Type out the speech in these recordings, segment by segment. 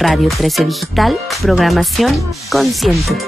Radio 13 Digital, programación consciente.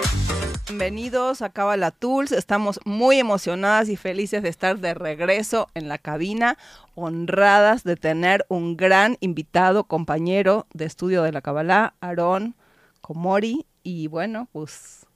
Bienvenidos a Cabala Tools. Estamos muy emocionadas y felices de estar de regreso en la cabina, honradas de tener un gran invitado, compañero de estudio de la Kabbalah, Aarón Komori. Y bueno, pues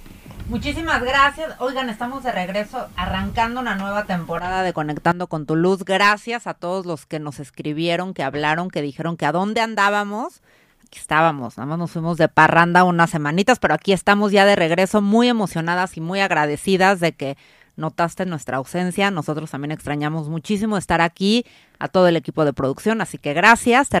Muchísimas gracias. Oigan, estamos de regreso arrancando una nueva temporada de Conectando con tu Luz. Gracias a todos los que nos escribieron, que hablaron, que dijeron que a dónde andábamos. Aquí estábamos, nada más nos fuimos de parranda unas semanitas, pero aquí estamos ya de regreso muy emocionadas y muy agradecidas de que notaste nuestra ausencia. Nosotros también extrañamos muchísimo estar aquí, a todo el equipo de producción, así que gracias. Te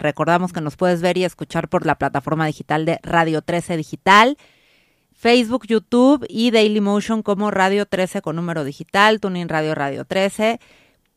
recordamos que nos puedes ver y escuchar por la plataforma digital de Radio 13 Digital Facebook, YouTube y Dailymotion como Radio 13 con número digital, Tuning Radio Radio 13.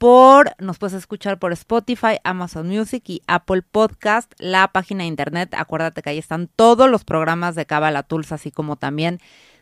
Por, nos puedes escuchar por Spotify, Amazon Music y Apple Podcast, la página de internet. Acuérdate que ahí están todos los programas de Cabala Tools, así como también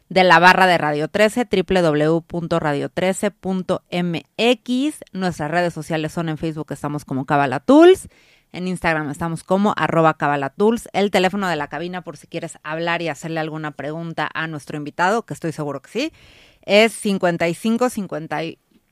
de la barra de Radio 13, www.radio13.mx. Nuestras redes sociales son en Facebook, estamos como Cabala Tools. En Instagram estamos como arroba cabalatools. El teléfono de la cabina por si quieres hablar y hacerle alguna pregunta a nuestro invitado, que estoy seguro que sí, es 55 50,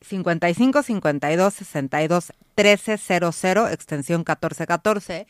55 52 62 1300, extensión 1414.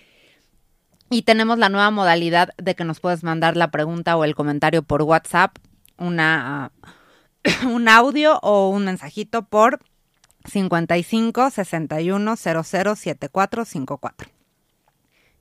Y tenemos la nueva modalidad de que nos puedes mandar la pregunta o el comentario por WhatsApp, una, un audio o un mensajito por 55 61 00 7454.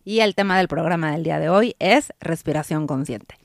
Y el tema del programa del día de hoy es respiración consciente.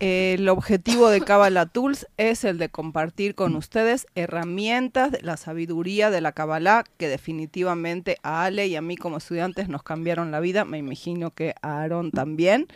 El objetivo de Kabbalah Tools es el de compartir con ustedes herramientas de la sabiduría de la Kabbalah que definitivamente a Ale y a mí como estudiantes nos cambiaron la vida, me imagino que a Aaron también,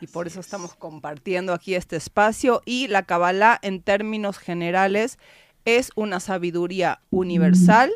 y por eso estamos compartiendo aquí este espacio. Y la Kabbalah en términos generales es una sabiduría universal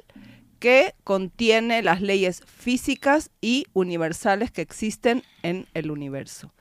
que contiene las leyes físicas y universales que existen en el universo.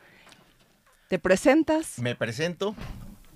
¿Te presentas? Me presento.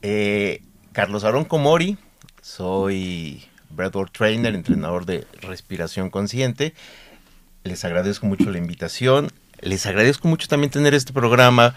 Eh, Carlos Aarón Comori, soy breathwork trainer, entrenador de respiración consciente. Les agradezco mucho la invitación. Les agradezco mucho también tener este programa.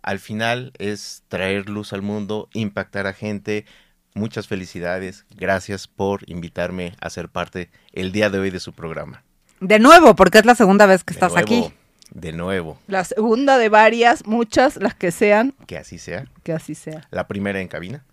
Al final es traer luz al mundo, impactar a gente, muchas felicidades. Gracias por invitarme a ser parte el día de hoy de su programa. De nuevo, porque es la segunda vez que estás aquí. De nuevo. La segunda de varias, muchas, las que sean. Que así sea. Que así sea. La primera en cabina.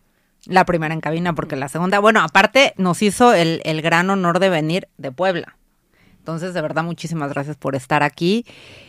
La primera en cabina, porque la segunda, bueno, aparte nos hizo el, el gran honor de venir de Puebla. Entonces, de verdad, muchísimas gracias por estar aquí.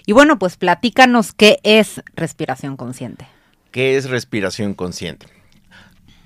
Y bueno, pues platícanos qué es respiración consciente. ¿Qué es respiración consciente?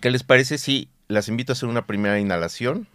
¿Qué les parece si las invito a hacer una primera inhalación?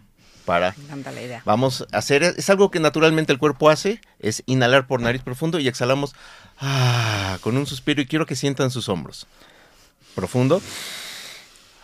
Para, la idea. Vamos a hacer, es algo que naturalmente el cuerpo hace, es inhalar por nariz profundo y exhalamos ah, con un suspiro y quiero que sientan sus hombros. Profundo.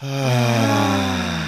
Ah.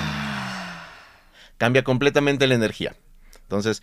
Cambia completamente la energía. Entonces,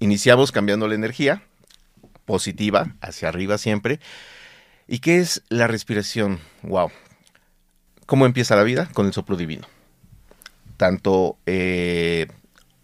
iniciamos cambiando la energía positiva hacia arriba siempre. ¿Y qué es la respiración? Wow, ¿Cómo empieza la vida? Con el soplo divino. Tanto eh,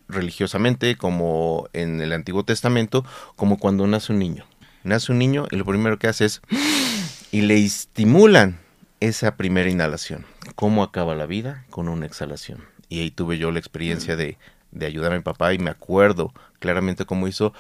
religiosamente como en el Antiguo Testamento, como cuando nace un niño. Nace un niño y lo primero que hace es... y le estimulan esa primera inhalación. ¿Cómo acaba la vida? Con una exhalación. Y ahí tuve yo la experiencia de, de ayudar a mi papá y me acuerdo claramente cómo hizo...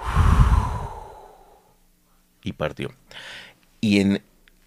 y partió. Y en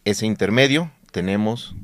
ese intermedio tenemos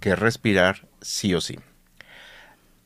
que respirar sí o sí.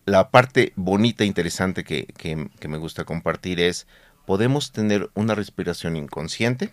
La parte bonita e interesante que, que, me gusta compartir es, podemos tener una respiración inconsciente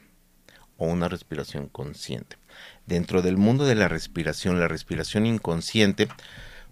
o una respiración consciente. Dentro del mundo de la respiración, la respiración inconsciente,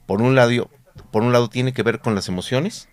por un lado, por un lado tiene que ver con las emociones.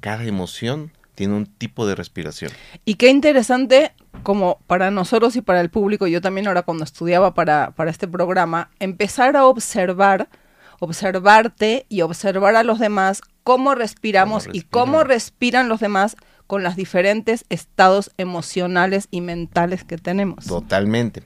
Cada emoción tiene un tipo de respiración. Y qué interesante, como para nosotros y para el público, yo también ahora cuando estudiaba para, para este programa, empezar a observar, observarte y observar a los demás cómo respiramos y cómo respiran los demás con los diferentes estados emocionales y mentales que tenemos. Totalmente.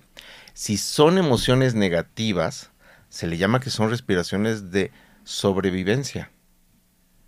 Si son emociones negativas, se le llama que son respiraciones de sobrevivencia.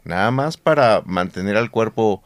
Nada más para mantener al cuerpo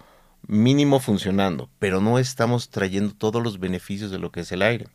mínimo funcionando, pero no estamos trayendo todos los beneficios de lo que es el aire.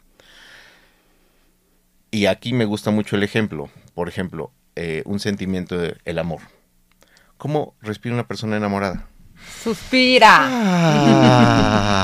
Y aquí me gusta mucho el ejemplo. Por ejemplo, eh, un sentimiento, de, el amor. ¿Cómo respira una persona enamorada? Suspira.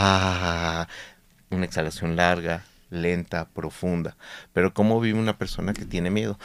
Ah, una exhalación larga, lenta, profunda. Pero ¿cómo vive una persona que tiene miedo?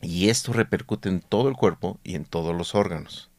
Y esto repercute en todo el cuerpo y en todos los órganos.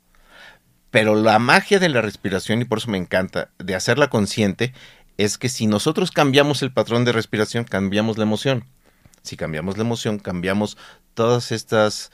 Pero la magia de la respiración, y por eso me encanta, de hacerla consciente, es que si nosotros cambiamos el patrón de respiración, cambiamos la emoción. Si cambiamos la emoción, cambiamos todas estas,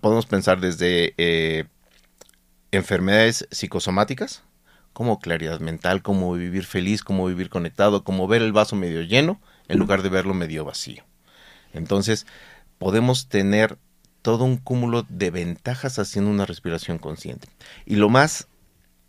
podemos pensar desde eh, enfermedades psicosomáticas, como claridad mental, como vivir feliz, como vivir conectado, como ver el vaso medio lleno en lugar de verlo medio vacío. Entonces, podemos tener todo un cúmulo de ventajas haciendo una respiración consciente. Y lo más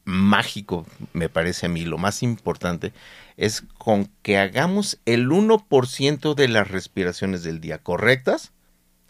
mágico, me parece a mí, lo más importante, es con que hagamos el 1% de las respiraciones del día correctas,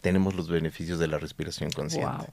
tenemos los beneficios de la respiración consciente.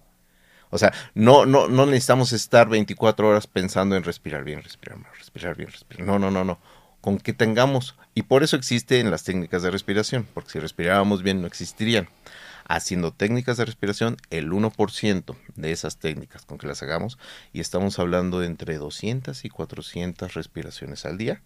O sea, no, no, no necesitamos estar 24 horas pensando en respirar bien, respirar mal, respirar bien, respirar. No, no, no, no. Con que tengamos, y por eso existen las técnicas de respiración, porque si respirábamos bien no existirían haciendo técnicas de respiración, el 1% de esas técnicas con que las hagamos, y estamos hablando de entre 200 y 400 respiraciones al día,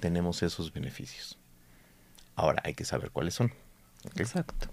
tenemos esos beneficios. Ahora hay que saber cuáles son. Exacto.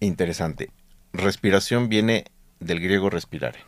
Interesante. Respiración viene del griego respirare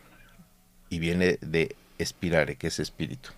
y viene de espirare, que es espíritu.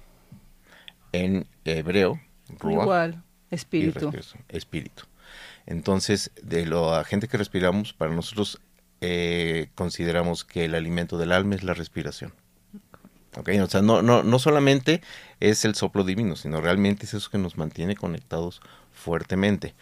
En hebreo, Igual, espíritu. Espíritu. Entonces, de la gente que respiramos, para nosotros eh, consideramos que el alimento del alma es la respiración. Okay, o sea, no, no, no solamente es el soplo divino, sino realmente es eso que nos mantiene conectados fuertemente.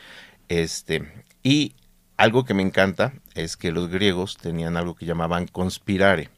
Este, y algo que me encanta es que los griegos tenían algo que llamaban conspirare.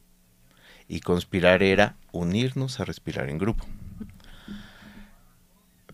Y conspirar era unirnos a respirar en grupo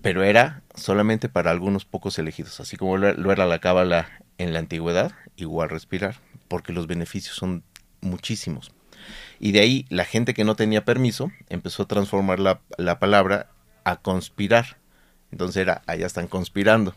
pero era solamente para algunos pocos elegidos, así como lo era la cábala en la antigüedad, igual respirar, porque los beneficios son muchísimos. Y de ahí la gente que no tenía permiso empezó a transformar la, palabra a conspirar. Entonces era, allá están conspirando.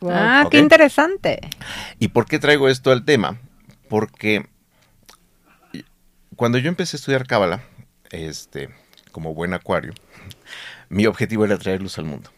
Ah, qué interesante. ¿Y por qué traigo esto al tema? Porque cuando yo empecé a estudiar cábala, este, como buen acuario, mi objetivo era traer luz al mundo.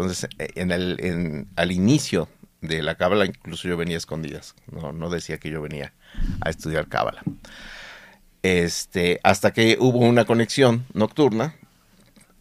Entonces, eh, en el, al inicio de la cábala, incluso yo venía a escondidas. No, no decía que yo venía a estudiar cábala. Este, hasta que hubo una conexión nocturna.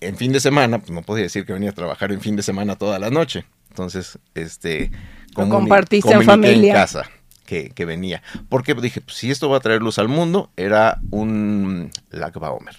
En fin de semana, pues no podía decir que venía a trabajar en fin de semana toda la noche. Entonces, este, compartiste en familia. En casa que, que, venía. Porque dije, pues, si esto va a traer luz al mundo, era un Lag Baomer.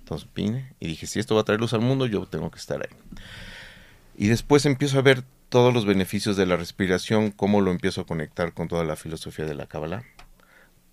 Entonces vine y dije, si esto va a traer luz al mundo, yo tengo que estar ahí. Y después empiezo a ver todos los beneficios de la respiración, cómo lo empiezo a conectar con toda la filosofía de la Kabbalah,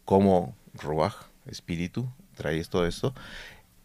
cómo Ruach, espíritu, trae todo esto.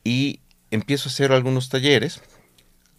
Y empiezo a hacer algunos talleres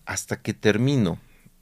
hasta que termino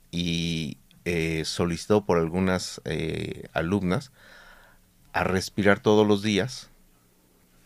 y eh, solicitado por algunas eh, alumnas a respirar todos los días,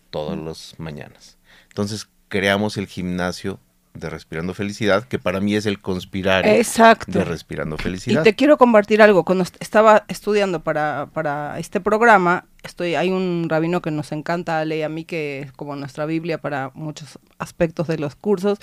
todas las mañanas. Entonces creamos el gimnasio de Respirando Felicidad, que para mí es el conspirar Exacto. de Respirando Felicidad. Y te quiero compartir algo. Cuando estaba estudiando para, para este programa, estoy, hay un rabino que nos encanta, Ale y a mí, que es como nuestra Biblia para muchos aspectos de los cursos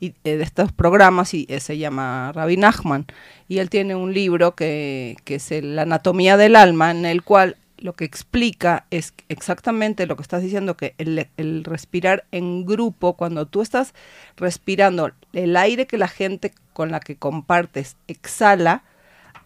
y eh, de estos programas, y eh, se llama Rabbi Nachman. Y él tiene un libro que, que es La anatomía del alma, en el cual lo que explica es exactamente lo que estás diciendo, que el, respirar en grupo, cuando tú estás respirando, el aire que la gente con la que compartes exhala,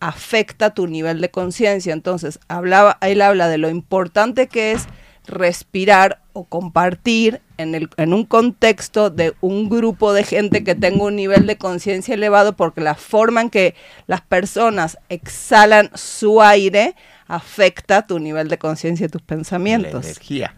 afecta tu nivel de conciencia. Entonces, hablaba, él habla de lo importante que es respirar o compartir en, el, en un contexto de un grupo de gente que tenga un nivel de conciencia elevado, porque la forma en que las personas exhalan su aire afecta tu nivel de conciencia y tus pensamientos. La energía.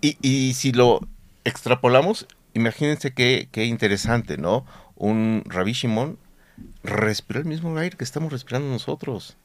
Y, y, si lo extrapolamos, imagínense qué, qué interesante, ¿no? Un Rabbi Shimon respira el mismo aire que estamos respirando nosotros.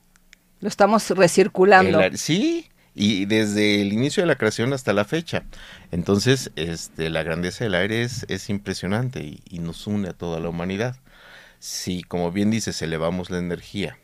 Lo estamos recirculando. sí, y desde el inicio de la creación hasta la fecha. Entonces, este, la grandeza del aire es, es impresionante y, y, nos une a toda la humanidad. Si, como bien dices, elevamos la energía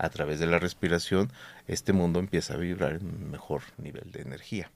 a través de la respiración, este mundo empieza a vibrar en un mejor nivel de energía.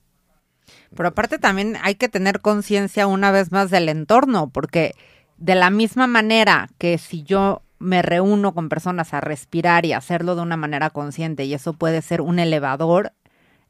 Pero aparte también hay que tener conciencia una vez más del entorno, porque de la misma manera que si yo me reúno con personas a respirar y hacerlo de una manera consciente y eso puede ser un elevador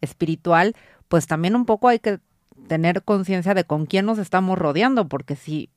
espiritual, pues también un poco hay que tener conciencia de con quién nos estamos rodeando, porque si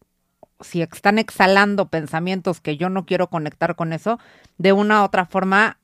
si están exhalando pensamientos que yo no quiero conectar con eso, de una u otra forma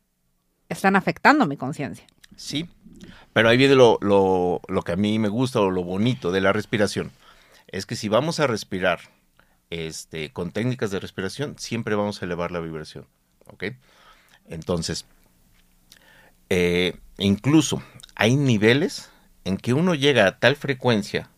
están afectando mi conciencia. Sí, pero ahí viene lo, lo, lo, que a mí me gusta o lo bonito de la respiración. Es que si vamos a respirar este, con técnicas de respiración, siempre vamos a elevar la vibración. ¿Ok? Entonces, eh, incluso hay niveles en que uno llega a tal frecuencia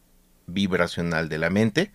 vibracional de la mente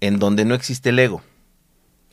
en donde no existe el ego.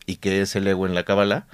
¿Y qué es el ego en la Kabbalah?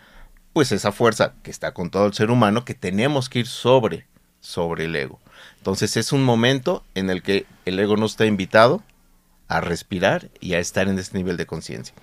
Pues esa fuerza que está con todo el ser humano que tenemos que ir sobre, sobre el ego. Entonces es un momento en el que el ego no está invitado a respirar y a estar en ese nivel de conciencia.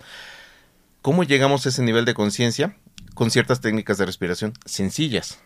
¿Cómo llegamos a ese nivel de conciencia? Con ciertas técnicas de respiración sencillas.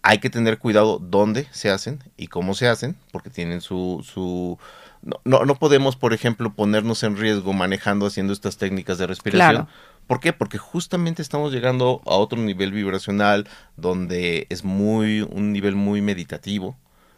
Hay que tener cuidado dónde se hacen y cómo se hacen, porque tienen su... su no, no, no, podemos, por ejemplo, ponernos en riesgo manejando, haciendo estas técnicas de respiración. Claro. ¿Por qué? Porque justamente estamos llegando a otro nivel vibracional donde es muy un nivel muy meditativo.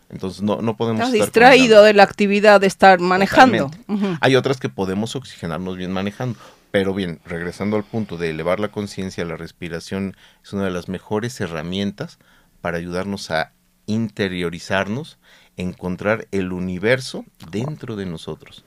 Entonces no, no podemos Estás estar distraído de la actividad de estar manejando. Uh -huh. Hay otras que podemos oxigenarnos bien manejando. Pero bien, regresando al punto de elevar la conciencia, la respiración es una de las mejores herramientas para ayudarnos a interiorizarnos, encontrar el universo dentro de nosotros.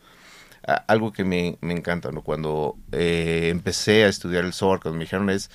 Algo que me, me encanta, ¿no? Cuando eh, empecé a estudiar el Zohar, cuando me dijeron es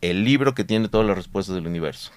el libro que tiene todas las respuestas del universo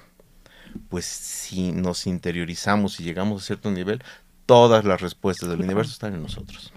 pues si nos interiorizamos y llegamos a cierto nivel, todas las respuestas del universo están en nosotros.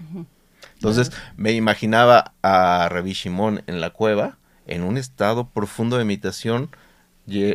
Entonces me imaginaba a Rabbi Shimon en la cueva, en un estado profundo de meditación,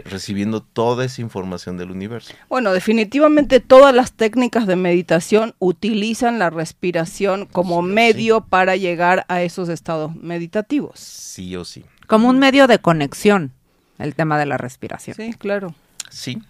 recibiendo toda esa información del universo. Bueno, definitivamente todas las técnicas de meditación utilizan la respiración como sí, medio sí. para llegar a esos estados meditativos. Sí o sí. Como un medio de conexión, el tema de la respiración. Sí, claro. Sí.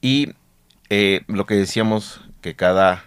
Y eh, lo que decíamos, que cada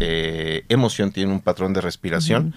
eh, emoción tiene un patrón de respiración, uh -huh.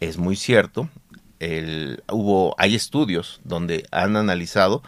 es muy cierto. El, hubo, hay estudios donde han analizado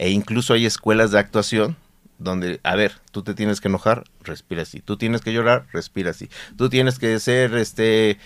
e incluso hay escuelas de actuación donde, a ver, tú te tienes que enojar, respira así. Tú tienes que llorar, respira así. Tú tienes que ser, este,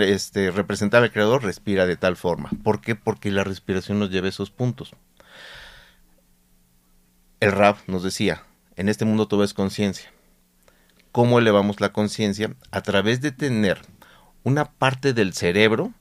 este, representar al creador, respira de tal forma. ¿Por qué? Porque la respiración nos lleva a esos puntos el Rab nos decía, en este mundo todo es conciencia. ¿Cómo elevamos la conciencia? A través de tener una parte del cerebro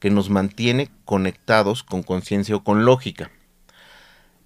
que nos mantiene conectados con conciencia o con lógica.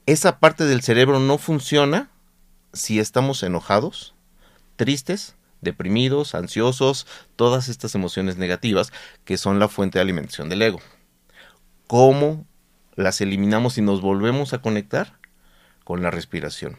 Esa parte del cerebro no funciona si estamos enojados, tristes, deprimidos, ansiosos, todas estas emociones negativas que son la fuente de alimentación del ego. ¿Cómo las eliminamos y nos volvemos a conectar? con la respiración.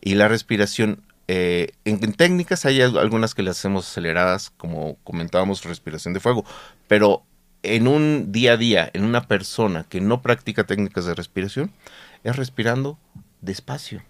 Y la respiración, eh, en, en, técnicas hay algunas que las hacemos aceleradas, como comentábamos, respiración de fuego, pero en un día a día, en una persona que no practica técnicas de respiración, es respirando despacio.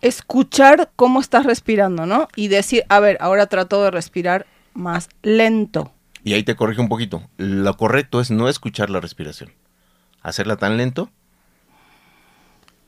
Escuchar cómo estás respirando, ¿no? Y decir, a ver, ahora trato de respirar más lento. Y ahí te corrige un poquito. Lo correcto es no escuchar la respiración. Hacerla tan lento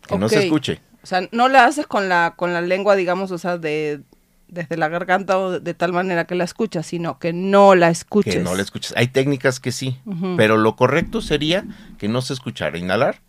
que okay. no se escuche. O sea, no la haces con la, con la lengua, digamos, o sea, de desde la garganta o de, tal manera que la escuchas, sino que no la escuches. Que no la escuches. Hay técnicas que sí, uh -huh. pero lo correcto sería que no se escuchara inhalar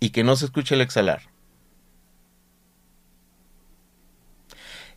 y que no se escuche el exhalar.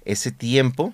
Ese tiempo,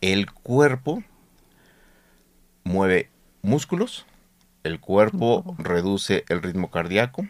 el cuerpo mueve músculos, el cuerpo reduce el ritmo cardíaco,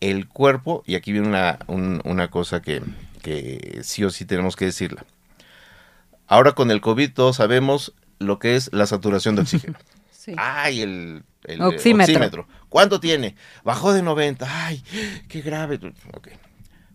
el cuerpo, y aquí viene una, un, una cosa que, que, sí o sí tenemos que decirla. Ahora con el COVID todos sabemos lo que es la saturación de oxígeno. Sí. Ay, el, el oxímetro. oxímetro. ¿Cuánto tiene? Bajó de 90. Ay, qué grave. Okay.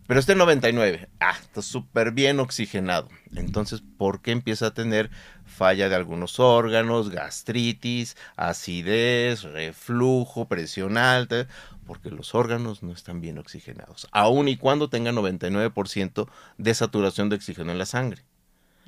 Pero este 99, ah, está súper bien oxigenado. Entonces, ¿por qué empieza a tener falla de algunos órganos, gastritis, acidez, reflujo, presión alta? Porque los órganos no están bien oxigenados, aun y cuando tenga 99% de saturación de oxígeno en la sangre.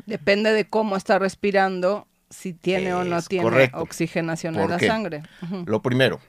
Depende de cómo está respirando, si tiene o no tiene correcto. oxigenación ¿Por en la sangre. Lo primero,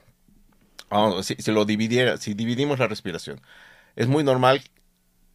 vamos, si, si lo dividiera, si dividimos la respiración, es muy normal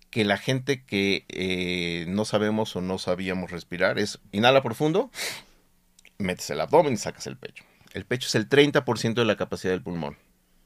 que la gente que eh, no sabemos o no sabíamos respirar es inhala profundo, metes el abdomen y sacas el pecho. El pecho es el 30% de la capacidad del pulmón.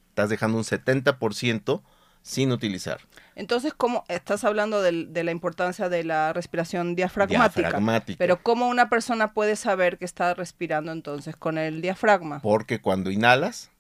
Estás dejando un 70% sin utilizar. Entonces, ¿cómo estás hablando del- de, la importancia de la respiración diafragmática? Diafragmática. Pero ¿cómo una persona puede saber que está respirando entonces con el diafragma? Porque cuando inhalas,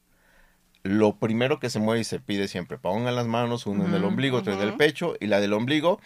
lo primero que se mueve y se pide siempre, pongan las manos, una en el ombligo, otra en el ujú. pecho, y la del ombligo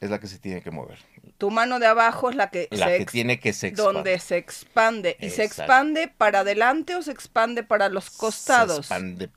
es la que se tiene que mover. Tu mano de abajo es la que La se que tiene que se expande. donde se expande y se expande para adelante o se expande para los costados. Se expande.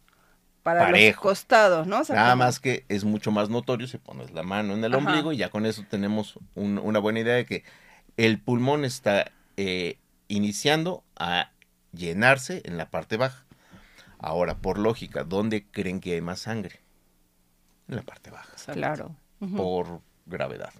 Para los costados, ¿no? O sea, Nada como- más que es mucho más notorio si pones la mano en el Ajá. ombligo y ya con eso tenemos un- una buena idea de que el pulmón está eh, iniciando a llenarse en la parte baja. Ahora, por lógica, ¿dónde creen que hay más sangre? En la parte baja. Claro. Por gravedad.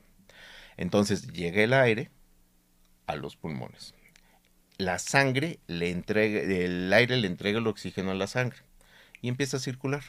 Entonces llega el aire a los pulmones. La sangre le entrega, el aire le entrega el oxígeno a la sangre y empieza a circular.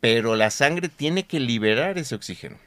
Pero la sangre tiene que liberar ese oxígeno.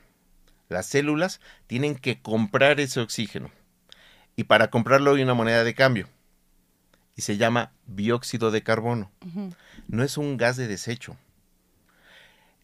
Las células tienen que comprar ese oxígeno. Y para comprarlo hay una moneda de cambio. Y se llama dióxido de carbono no es un gas de desecho.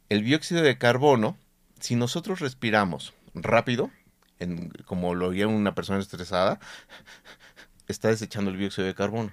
El dióxido de carbono, si nosotros respiramos rápido, en- como lo haría una persona estresada, está desechando el dióxido de carbono.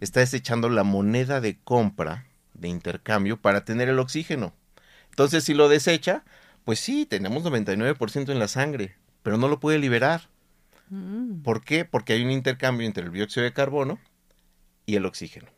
Está desechando la moneda de compra, de intercambio, para tener el oxígeno. Entonces, si lo desecha, pues sí, tenemos 99% en la sangre, pero no lo puede liberar. Mm. ¿Por qué? Porque hay un intercambio entre el dióxido de carbono y el oxígeno.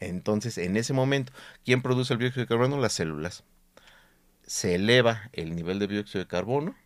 Entonces, en ese momento, ¿quién produce el dióxido de carbono? Las células. Se eleva el nivel de dióxido de carbono,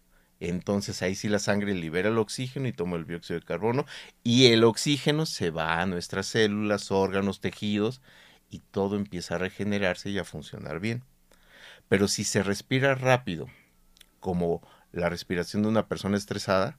entonces ahí sí la sangre libera el oxígeno y toma el dióxido de carbono, y el oxígeno se va a nuestras células, órganos, tejidos, y todo empieza a regenerarse y a funcionar bien. Pero si se respira rápido, como la respiración de una persona estresada,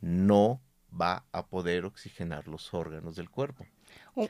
no va a poder oxigenar los órganos del cuerpo.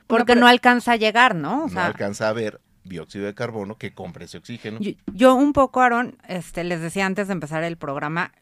Porque no alcanza a llegar, ¿no? O no alcanza a ver dióxido de carbono que compre ese oxígeno. yo, yo un poco, Aaron, este, les decía antes de empezar el programa,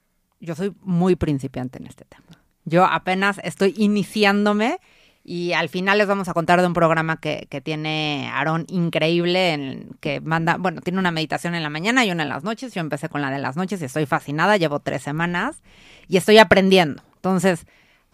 yo soy muy principiante en este tema. Yo apenas estoy iniciándome y al final les vamos a contar de un programa que, que tiene Aarón increíble, en, que manda, bueno, tiene una meditación en la mañana y una en las noches. Yo empecé con la de las noches y estoy fascinada, llevo tres semanas y estoy aprendiendo. Entonces,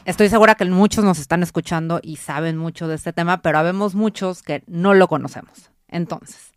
estoy segura que muchos nos están escuchando y saben mucho de este tema, pero habemos muchos que no lo conocemos. Entonces,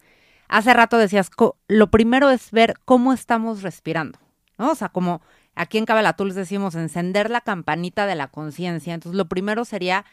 hace rato decías, lo primero es ver cómo estamos respirando, ¿no? O sea, como aquí en Cabalatools decimos encender la campanita de la conciencia. Entonces, lo primero sería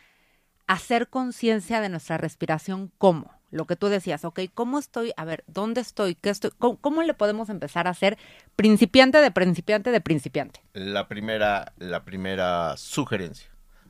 hacer conciencia de nuestra respiración, ¿cómo? Lo que tú decías, ok, ¿cómo estoy? A ver, ¿dónde estoy? ¿Qué estoy? ¿Cómo, cómo le podemos empezar a hacer principiante de principiante de principiante? La primera, la primera sugerencia,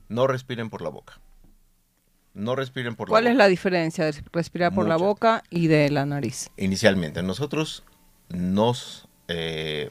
no respiren por la boca. No respiren por ¿Cuál la es boca. la diferencia de respirar por la boca y de la nariz? Inicialmente, nosotros nos eh,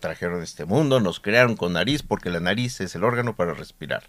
trajeron este mundo, nos crearon con nariz, porque la nariz es el órgano para respirar.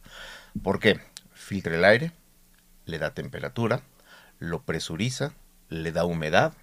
¿Por qué? Filtra el aire, le da temperatura, lo presuriza, le da humedad,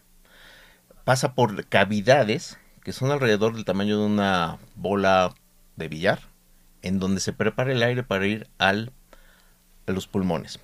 pasa por cavidades que son alrededor del tamaño de una bola de billar, en donde se prepara el aire para ir al, a los pulmones.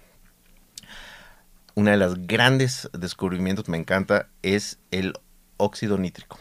Una de las grandes descubrimientos, me encanta, es el óxido nítrico.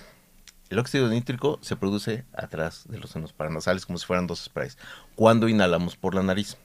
El óxido nítrico se produce atrás de los senos paranasales como si fueran dos sprays, cuando inhalamos por la nariz.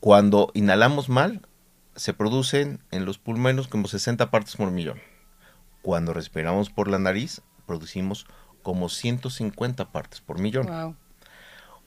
Cuando inhalamos mal, se producen en los pulmones como 60 partes por millón. Cuando respiramos por la nariz, producimos como 150 partes por millón. Wow.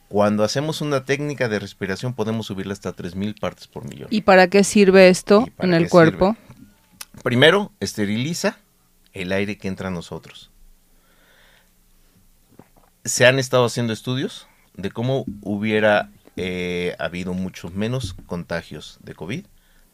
Cuando hacemos una técnica de respiración podemos subirla hasta 3000 partes por millón. ¿Y para qué sirve esto ¿Y para en el cuerpo? Primero, esteriliza el aire que entra a nosotros. Se han estado haciendo estudios de cómo hubiera eh, habido muchos menos contagios de COVID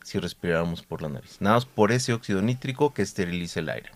si respiráramos por la nariz. Nada más por ese óxido nítrico que esteriliza el aire.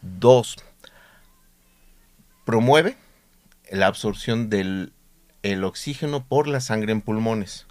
Dos, promueve la absorción del el oxígeno por la sangre en pulmones.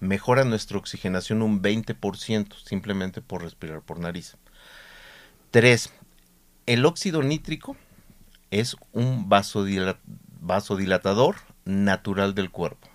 Mejora nuestra oxigenación un 20% simplemente por respirar por nariz. Tres, el óxido nítrico es un vasodilatador natural del cuerpo.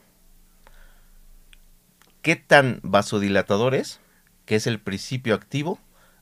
¿Qué tan vasodilatador es? Que es el principio activo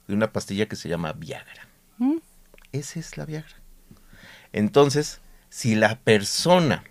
de una pastilla que se llama Viagra. ¿Mm? Esa es la Viagra. Entonces, si la persona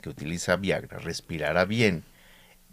que utiliza Viagra respirara bien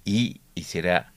y hiciera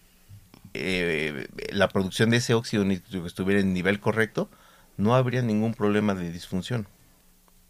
eh, la producción de ese óxido nítrico que estuviera en nivel correcto, no habría ningún problema de disfunción.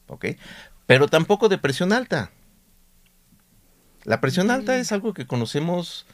¿Ok? Pero tampoco de presión alta. La presión alta es algo que conocemos.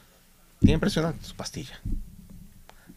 Tiene presión alta, su pastilla.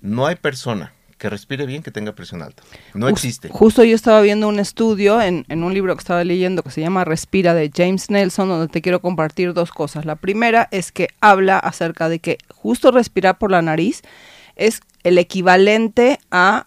No hay persona que respire bien que tenga presión alta. No existe. Justo yo estaba viendo un estudio en, en un libro que estaba leyendo que se llama Respira de James Nelson, donde te quiero compartir dos cosas. La primera es que habla acerca de que justo respirar por la nariz es el equivalente a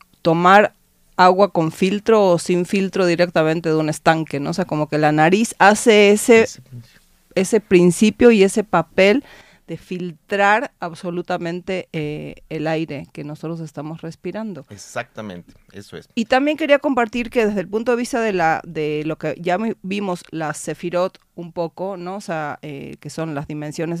tomar agua con filtro o sin filtro directamente de un estanque, ¿no? O sea, como que la nariz hace ese, Ese principio. ese principio y ese papel de filtrar absolutamente eh, el aire que nosotros estamos respirando. Exactamente, eso es. Y también quería compartir que desde el punto de vista de la de lo que ya vimos la Sefirot un poco, ¿no? O sea, eh, que son las dimensiones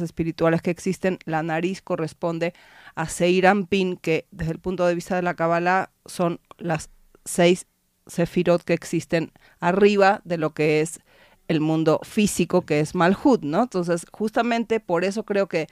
espirituales que existen, la nariz corresponde a Seir Anpin, que desde el punto de vista de la Kabbalah son las seis Sefirot que existen arriba de lo que es el mundo físico, que es Malhut, ¿no? Entonces, justamente por eso creo que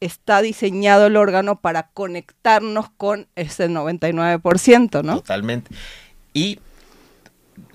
está diseñado el órgano para conectarnos con ese 99%, ¿no? Totalmente. Y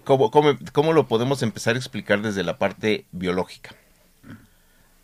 ¿cómo, cómo, cómo lo podemos empezar a explicar desde la parte biológica?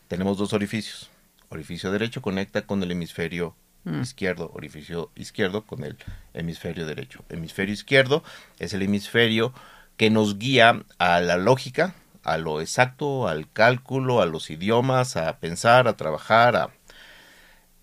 Tenemos dos orificios. Orificio derecho conecta con el hemisferio izquierdo, orificio izquierdo con el hemisferio derecho. Hemisferio izquierdo es el hemisferio que nos guía a la lógica, a lo exacto, al cálculo, a los idiomas, a pensar, a trabajar,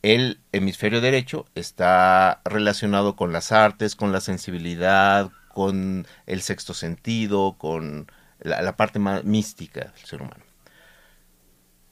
el hemisferio derecho está relacionado con las artes, con la sensibilidad, con el sexto sentido, con la, la parte más mística del ser humano.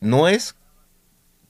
No es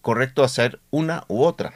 correcto hacer una u otra.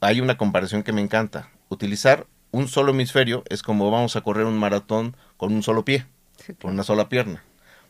Hay una comparación que me encanta. Utilizar un solo hemisferio es como vamos a correr un maratón con un solo pie, con una sola pierna.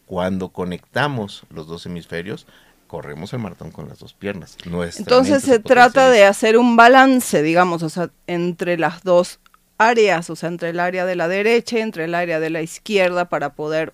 Cuando conectamos los dos hemisferios, corremos el maratón con las dos piernas. Nuestra Entonces se trata de hacer un balance, digamos, o sea, entre las dos áreas, o sea, entre el área de la derecha y entre el área de la izquierda para poder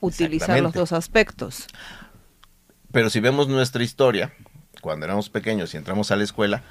utilizar los dos aspectos. Pero si vemos nuestra historia, cuando éramos pequeños y entramos a la escuela,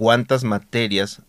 ¿cuántas materias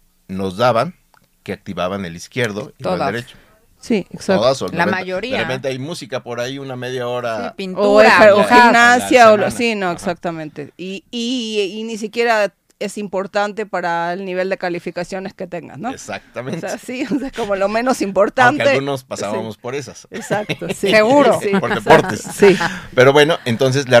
nos daban que activaban el izquierdo y no Todas. el derecho? Sí, exacto. Todas, o La mayoría. De repente hay música por ahí, una media Sí, hora. O, pintura, o gimnasia, o sí, no, Ajá. exactamente. Y, y, y ni siquiera es importante para el nivel de calificaciones que tengas, ¿no? O Exactamente. sea, sí, o sea, es como lo menos Aunque importante. algunos pasábamos por esas. Exacto, sí. Seguro. Sí, Por deportes. Sí. Pero bueno, entonces la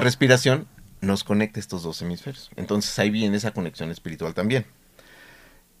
respiración nos conecta estos dos hemisferios. Entonces ahí viene esa conexión espiritual también.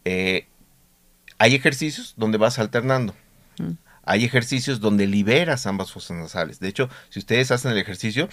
Eh, hay ejercicios donde vas alternando. Mm. Hay ejercicios donde liberas ambas fosas nasales. De hecho, si ustedes hacen el ejercicio,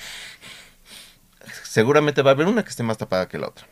seguramente va a haber una que esté más tapada que la otra.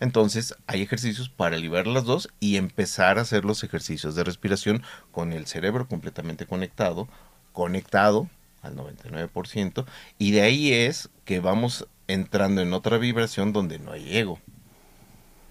Entonces, hay ejercicios para liberar las dos y empezar a hacer los ejercicios de respiración con el cerebro completamente conectado, conectado al 99%, y de ahí es que vamos entrando en otra vibración donde no hay ego.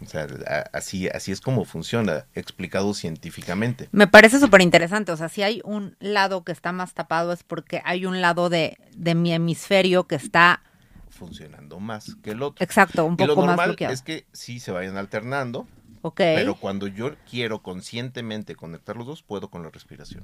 O sea, así, así es como funciona, explicado científicamente. Me parece súper interesante. O sea, si hay un lado que está más tapado es porque hay un lado de, de mi hemisferio que está, Funcionando más que el otro. exacto, un y lo poco más normal bloqueado. es que sí se vayan alternando, ok. pero cuando yo quiero conscientemente conectar los dos, puedo con la respiración.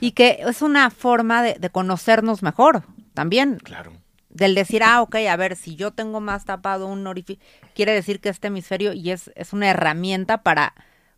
Y que es una forma de, de conocernos mejor también. Claro. Del decir, ah, ok, a ver, si yo tengo más tapado un orificio, quiere decir que este hemisferio y es, es una herramienta para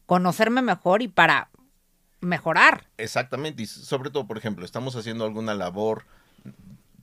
conocerme mejor y para mejorar. Exactamente, y sobre todo, por ejemplo, estamos haciendo alguna labor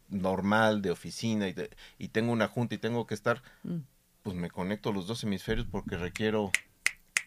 normal de oficina y, de- y tengo una junta y tengo que estar, Mm. pues me conecto a los dos hemisferios porque requiero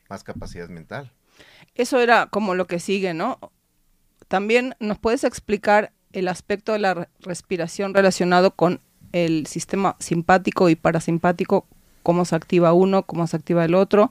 más capacidad mental. Eso era como lo que sigue, ¿no? También nos puedes explicar el aspecto de la re- respiración relacionado con el sistema simpático y parasimpático, cómo se activa uno, cómo se activa el otro.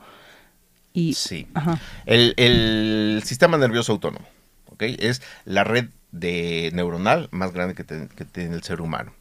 Y, Sí. Ajá. El, el sistema nervioso autónomo, ¿ok? Es la red de neuronal más grande que, te- que tiene el ser humano.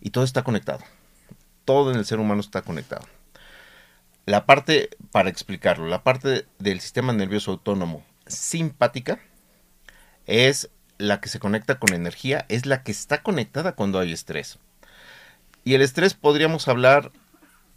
Y todo está conectado. Todo en el ser humano está conectado. La parte, para explicarlo, la parte del sistema nervioso autónomo simpática es la que se conecta con energía, es la que está conectada cuando hay estrés. Y el estrés podríamos hablar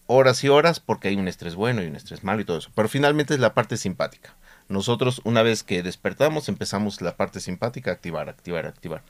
horas y horas porque hay un estrés bueno y un estrés malo y todo eso. Pero finalmente es la parte simpática. Nosotros una vez que despertamos empezamos la parte simpática a activar, activar, activar.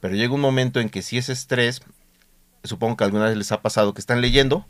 Pero llega un momento en que si es estrés, supongo que alguna vez les ha pasado que están leyendo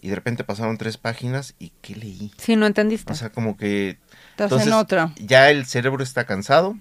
y de repente pasaron tres páginas y ¿qué leí? Sí, no entendiste. O sea, como que entonces, en otra. ya el cerebro está cansado,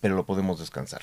pero lo podemos descansar.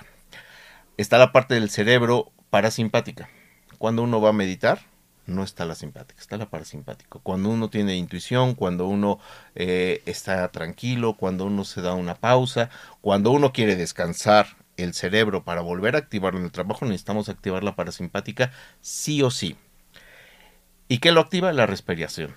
Está la parte del cerebro parasimpática. Cuando uno va a meditar, no está la simpática, está la parasimpática. Cuando uno tiene intuición, cuando uno eh, está tranquilo, cuando uno se da una pausa, cuando uno quiere descansar el cerebro para volver a activarlo en el trabajo, necesitamos activar la parasimpática sí o sí. ¿Y qué lo activa? La respiración.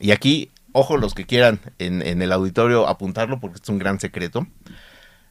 Y aquí, ojo los que quieran en, en el auditorio apuntarlo porque es un gran secreto.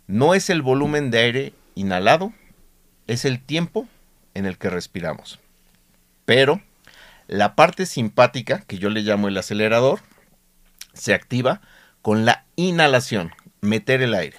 No es el volumen de aire inhalado, es el tiempo en el que respiramos. Pero la parte simpática, que yo le llamo el acelerador, se activa con la inhalación, meter el aire.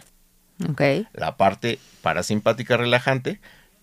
La parte parasimpática relajante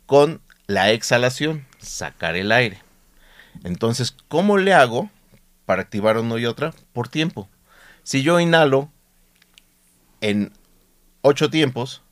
con la exhalación, sacar el aire. Entonces, ¿cómo le hago para activar una y otra? Por tiempo. Si yo inhalo en ocho tiempos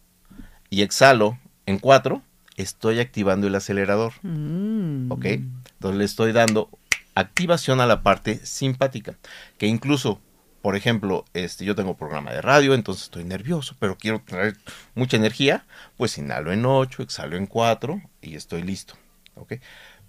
y exhalo en cuatro, estoy activando el acelerador. Mm. ¿Ok? Entonces le estoy dando activación a la parte simpática. Que incluso, por ejemplo, este, yo tengo programa de radio, entonces estoy nervioso, pero quiero traer mucha energía, pues inhalo en 8, exhalo en 4 y estoy listo. ¿Ok?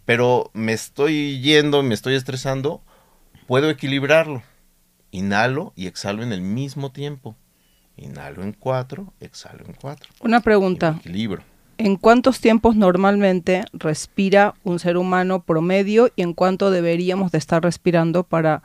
Pero me estoy yendo, me estoy estresando, puedo equilibrarlo. Inhalo y exhalo en el mismo tiempo. Inhalo en 4, exhalo en 4. Una pregunta. Equilibrio. ¿En cuántos tiempos normalmente respira un ser humano promedio y en cuánto deberíamos de estar respirando para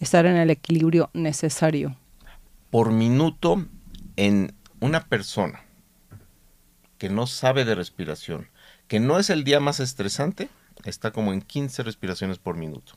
estar en el equilibrio necesario? por minuto en una persona que no sabe de respiración, que no es el día más estresante, está como en 15 respiraciones por minuto.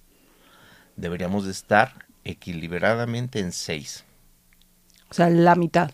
Deberíamos de estar equilibradamente en 6. O sea, la mitad.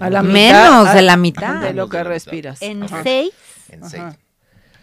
A la Menos mitad, de la mitad. De lo Menos que respiras. En Ajá. seis. En Ajá.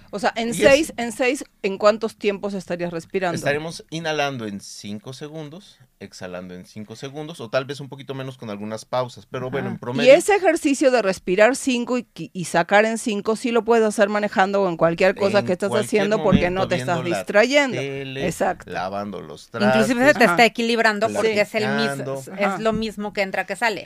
6. O sea, en Y es- seis, en seis, ¿en cuántos tiempos estarías respirando? Estaremos inhalando en 5 segundos, exhalando en 5 segundos, o tal vez un poquito menos con algunas pausas, pero bueno, en Y promedio. ese ejercicio de respirar cinco y, qui- y sacar en cinco, sí lo puedes hacer manejando o en cualquier cosa en que estés haciendo porque no te estás distrayendo. tele, Exacto. Lavando los trastes. Inclusive se te Ajá. está equilibrando porque Sí. es el mismo, es lo mismo que entra que sale.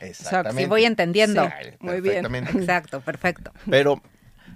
Exactamente. Sí, voy entendiendo. Sí. Muy bien. Exacto, perfecto. Pero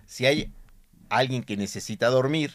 si hay alguien que necesita dormir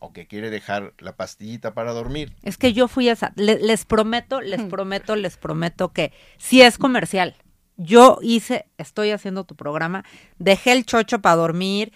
o que quiere dejar la pastillita para dormir, Es que yo fui esa. Le- les prometo, les prometo, les prometo que si es comercial. Yo hice, estoy haciendo tu programa, dejé el chocho para dormir.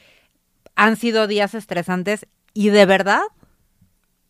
Han sido días estresantes y de verdad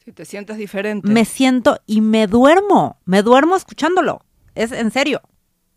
Si te sientes diferente. me siento y me duermo. Me duermo escuchándolo. Es en serio.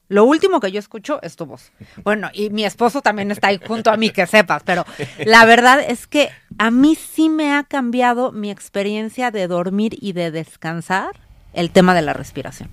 Lo último que yo escucho es tu voz. Bueno, y mi esposo también está ahí junto a mí, que sepas, pero la verdad es que a mí sí me ha cambiado mi experiencia de dormir y de descansar el tema de la respiración.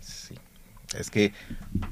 sí, es que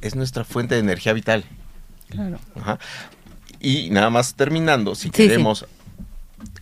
es nuestra fuente de energía vital. Claro. Ajá. Y nada más terminando, si Sí, queremos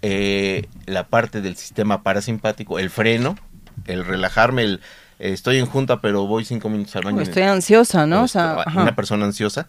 eh, la parte del sistema parasimpático, el freno, el relajarme, el eh, estoy en junta pero voy cinco minutos al baño. Estoy ansiosa, ¿no? o sea, ajá. una persona ansiosa,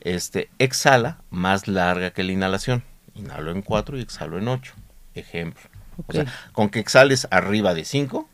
este, exhala más larga que la inhalación. Inhalo en 4 y exhalo en 8. Ejemplo. Ok. O sea, con que exhales arriba de 5,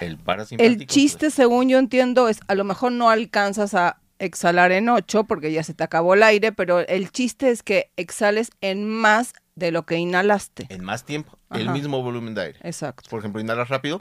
el. El chiste, según yo entiendo, es a lo mejor no alcanzas a exhalar en 8 porque ya se te acabó el aire, pero el chiste es que exhales en más de lo que inhalaste. En más tiempo, el mismo volumen de aire. Exacto. Por ejemplo, inhalas rápido,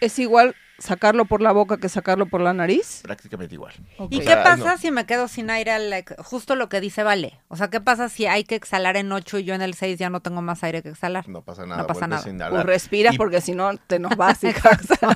¿Es igual sacarlo por la boca que sacarlo por la nariz? prácticamente igual. ¿Y O qué sea, pasa no. si me quedo sin aire? al justo lo que dice Vale. O sea, ¿qué pasa si hay que exhalar en 8 y yo en el 6 ya no tengo más aire que exhalar? No pasa nada. No pasa nada. a. Pues respiras Y- porque si no te nos vas y. Y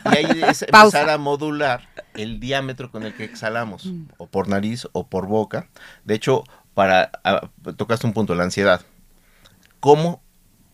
ahí es Pausa. empezar a modular el diámetro con el que exhalamos, Mm. o por nariz o por boca. De hecho, para ah, tocaste un punto, la ansiedad. ¿Cómo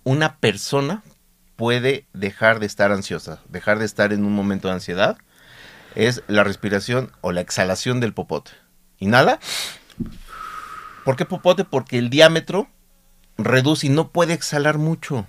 una persona puede dejar de estar ansiosa, dejar de estar en un momento de ansiedad? Es la respiración o la exhalación del popote. Inhala. ¿Por qué popote? Porque el diámetro reduce y no puede exhalar mucho.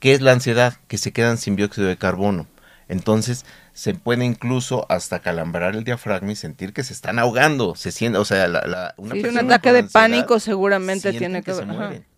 ¿Qué es la ansiedad? Que se quedan sin dióxido de carbono. Entonces se puede incluso hasta calambrar el diafragma y sentir que se están ahogando. Se siente, o sea, la, la- una Sí, un ataque de ansiedad pánico seguramente tiene que se ver.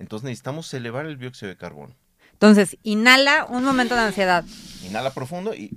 Entonces necesitamos elevar el dióxido de carbono. Entonces, inhala un momento de ansiedad. Inhala profundo y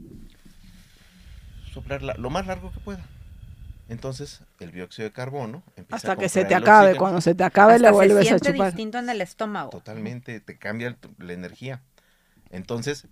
soplarla lo más largo que pueda. Entonces el dióxido de carbono empieza Hasta a que se te acabe. oxígeno. Cuando se te acabe Hasta le vuelves se a siente chupar. distinto en el estómago. Totalmente, te cambia la energía. Entonces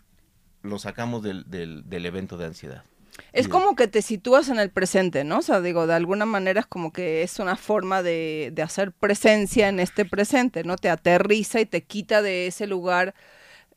lo sacamos del, del- del evento de ansiedad. Es como que te sitúas en el presente, ¿no? O sea, digo, de alguna manera es como que es una forma de, de hacer presencia en este presente, ¿no? Te aterriza y te quita de ese lugar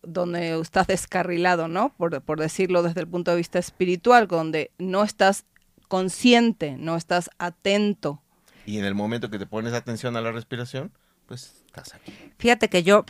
donde estás descarrilado, ¿no? Por, por decirlo desde el punto de vista espiritual, donde no estás consciente, no estás atento. Y en el momento que te pones atención a la respiración, pues estás aquí. Fíjate que yo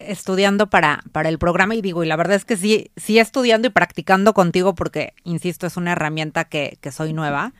estudiando para, para el programa y digo, y la verdad es que sí, sí estudiando y practicando contigo porque, insisto, es una herramienta que, que soy nueva.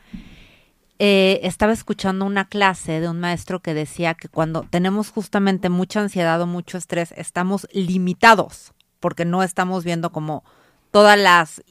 eh, estaba escuchando una clase de un maestro que decía que cuando tenemos justamente mucha ansiedad o mucho estrés, estamos limitados porque no estamos viendo como todas las,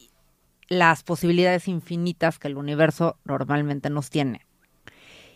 las posibilidades infinitas que el universo normalmente nos tiene.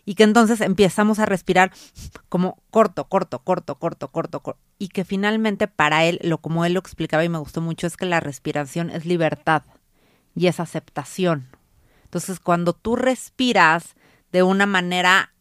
Y que entonces empezamos a respirar como corto, corto, corto, corto, corto, corto. Y que finalmente para él, lo como él lo explicaba y me gustó mucho, es que la respiración es libertad y es aceptación. Entonces, cuando tú respiras de una manera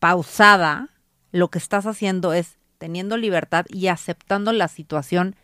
pausada, lo que estás haciendo es teniendo libertad y aceptando la situación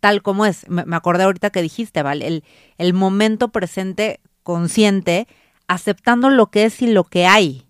tal como es. Me, acordé ahorita que dijiste, ¿vale? El, el momento presente consciente, aceptando lo que es y lo que hay.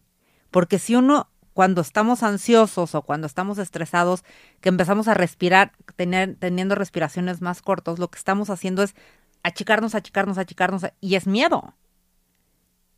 Porque si uno, cuando estamos ansiosos o cuando estamos estresados, que empezamos a respirar, tener, teniendo respiraciones más cortos, lo que estamos haciendo es achicarnos, achicarnos, achicarnos, y es miedo.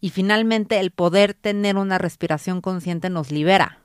Y finalmente el poder tener una respiración consciente nos libera.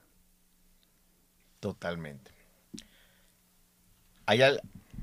Totalmente. Hay,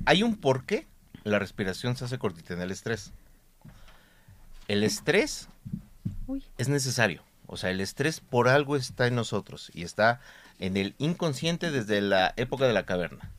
hay un por qué la respiración se hace cortita en el estrés. El estrés Uy. es necesario. O sea, el estrés por algo está en nosotros y está en el inconsciente desde la época de la caverna.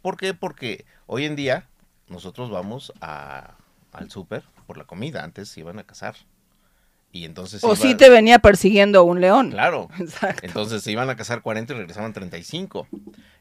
¿Por qué? Porque hoy en día nosotros vamos a- al súper por la comida. Antes se iban a cazar. Y entonces... O iba- si te venía persiguiendo un león. Claro. Exacto. Entonces se iban a cazar 40 y regresaban 35.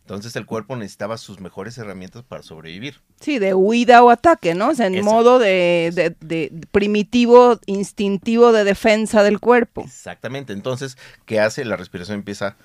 Entonces el cuerpo necesitaba sus mejores herramientas para sobrevivir. Sí, de huida o ataque, ¿no? O sea, en Exacto. modo de, de- de primitivo, instintivo de defensa del cuerpo. Exactamente. Entonces, ¿qué hace? La respiración empieza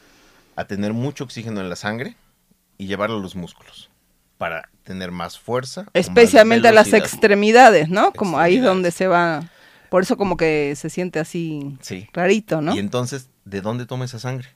a tener mucho oxígeno en la sangre y llevarlo a los músculos para tener más fuerza. más Especialmente a las extremidades, ¿no? Como ahí es donde se va. Por eso como que se siente así Sí. rarito, ¿no? Y entonces, ¿de dónde toma esa sangre?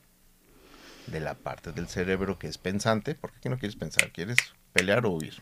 De la parte del cerebro que es pensante, porque aquí no quieres pensar, quieres pelear o huir.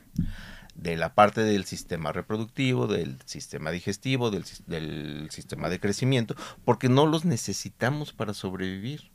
De la parte del sistema reproductivo, del sistema digestivo, del, sis- del sistema de crecimiento, porque no los necesitamos para sobrevivir.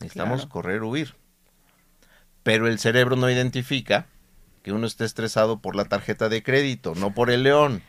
Necesitamos Claro. correr o huir. Pero el cerebro no identifica que uno esté estresado por la tarjeta de crédito, no por el león.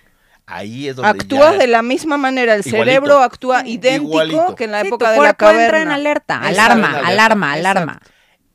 Ahí es donde Actúa ya- de la misma manera, el Igualito. cerebro actúa idéntico Igualito. que en la Sí, época tu de la caverna. entra en alerta, alarma, alarma, alarma.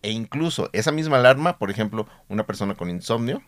E incluso esa misma alarma, por ejemplo, una persona con insomnio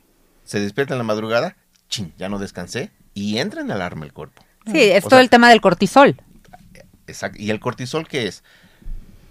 se despierta en la madrugada, chin, ya no descansé, y entra en alarma el cuerpo. Sí, es O todo sea- el tema del cortisol. Exacto. ¿Y el cortisol qué es?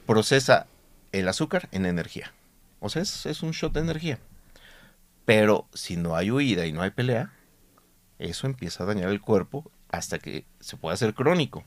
Procesa el azúcar en energía. O sea, es, es un shot de energía. Pero si no hay huida y no hay pelea, eso empieza a dañar el cuerpo hasta que se puede hacer crónico.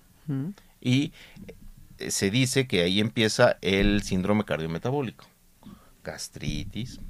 Y eh, se dice que ahí empieza el síndrome cardiometabólico. Gastritis,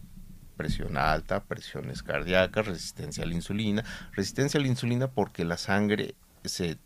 presión alta, presiones cardíacas, resistencia a la insulina. Resistencia a la insulina porque la sangre se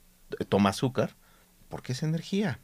toma azúcar, porque es energía.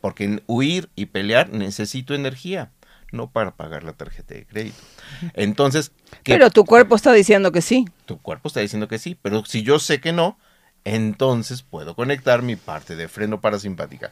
Porque en huir y pelear necesito energía, no para pagar la tarjeta de crédito. Entonces, ¿qué Pero tu cuerpo está diciendo que sí. tu cuerpo está diciendo que sí, pero si yo sé que no, entonces puedo conectar mi parte de freno parasimpática.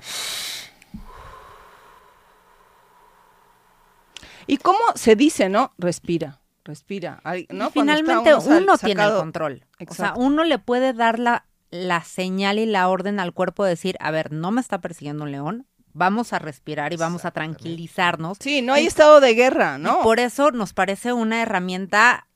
¿Y cómo se dice, no? Respira, respira. Finalmente uno, tiene el control. O sea, Exacto. uno le puede dar la, la señal y la orden al cuerpo de decir, a ver, no me está persiguiendo un león, vamos a respirar y vamos a tranquilizarnos. Sí, no hay estado de guerra, Y ¿no? por eso nos parece una herramienta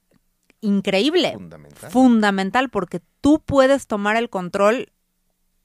increíble, Fundamental. fundamental, porque tú puedes tomar el control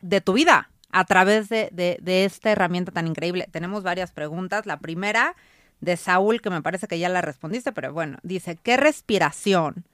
de tu vida a través de, de- de esta herramienta tan increíble. Tenemos varias preguntas. La primera de Saúl, que me parece que ya la respondiste, pero bueno, dice, ¿qué respiración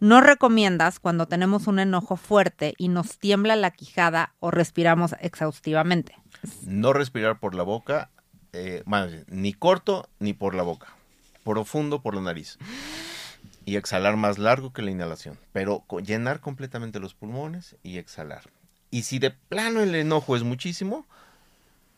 no recomiendas cuando tenemos un enojo fuerte y nos tiembla la quijada o respiramos exhaustivamente? No respirar por la boca, eh, ni corto ni por la boca. Profundo por la nariz. Y exhalar más largo que la inhalación. Pero llenar completamente los pulmones y exhalar. Y si de plano el enojo es muchísimo,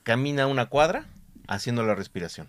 camina una cuadra haciendo la respiración.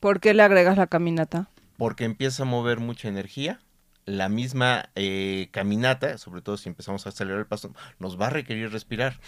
¿Por qué le agregas la caminata? porque empieza a mover mucha energía. La misma eh, caminata, sobre todo si empezamos a acelerar el paso, nos va a requerir respirar.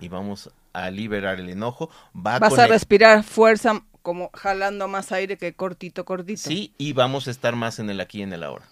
Y vamos a liberar el enojo. Va Vas a respirar fuerza como jalando más aire que cortito, cortito. Sí, y vamos a estar más en el aquí y en el ahora.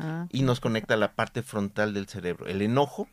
Ah, Y nos conecta la parte frontal del cerebro. El enojo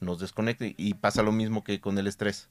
nos desconecta y- y pasa lo mismo que con el estrés.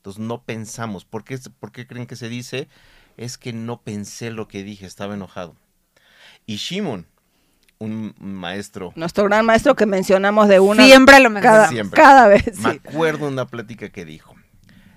Entonces no pensamos. ¿Por qué, ¿Por qué creen que se dice? Es que no pensé lo que dije, estaba enojado. Y Shimon, un maestro, Nuestro gran maestro que mencionamos de una Siempre lo cada, mencionamos. Siempre. cada vez. me sí. acuerdo una plática que dijo.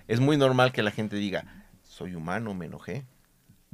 Es muy normal que la gente diga, soy humano, me enojé.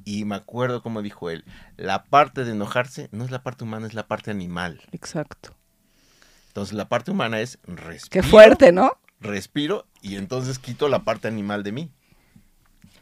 Y me acuerdo como dijo él, la parte de enojarse no es la parte humana, es la parte animal. Exacto. Entonces la parte humana es respiro. Qué fuerte, ¿no? Respiro y entonces quito la parte animal de mí.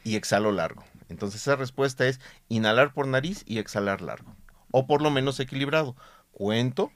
Y exhalo largo. Entonces esa respuesta es inhalar por nariz y exhalar largo. O por lo menos equilibrado. Cuento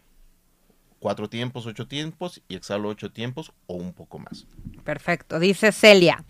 cuatro tiempos, ocho tiempos y exhalo ocho tiempos o un poco más. Perfecto. Dice Celia,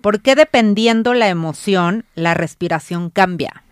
¿por qué dependiendo la emoción, la respiración cambia?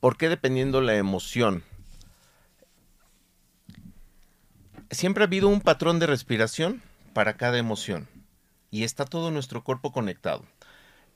¿Por qué dependiendo la emoción? Siempre ha habido un patrón de respiración para cada emoción y está todo nuestro cuerpo conectado.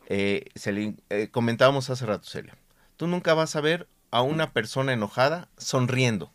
Eh, se le- eh, comentábamos hace rato, Celia. Tú nunca vas a ver a una persona enojada sonriendo.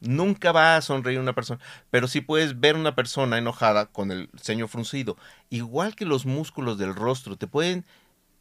Nunca va a sonreír una persona, pero sí puedes ver una persona enojada con el ceño fruncido. Igual que los músculos del rostro te pueden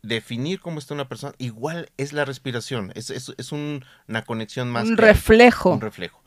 definir cómo está una persona, igual es la respiración, es, es- es un- una conexión más. Un reflejo. Un reflejo.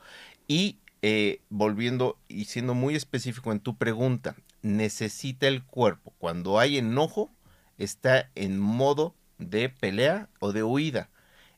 Y eh, volviendo y siendo muy específico en tu pregunta, necesita el cuerpo, cuando hay enojo, está en modo de pelea o de huida.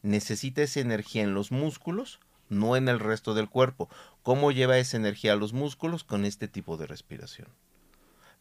Necesita esa energía en los músculos, no en el resto del cuerpo. ¿Cómo lleva esa energía a los músculos? Con este tipo de respiración.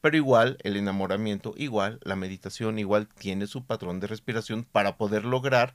Pero igual el enamoramiento, igual la meditación, igual tiene su patrón de respiración para poder lograr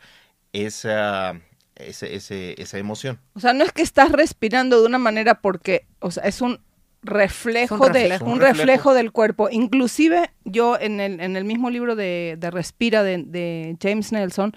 esa, ese- ese- esa emoción. O sea, no es que estás respirando de una manera porque, o sea, es un reflejo, un de reflejo. un Un reflejo. reflejo. del cuerpo. Inclusive yo en el, en el mismo libro de, de Respira de, de James Nelson,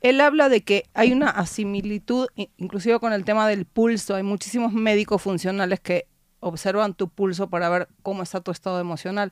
él habla de que hay una asimilitud, inclusive con el tema del pulso. Hay muchísimos médicos funcionales que observan tu pulso para ver cómo está tu estado emocional.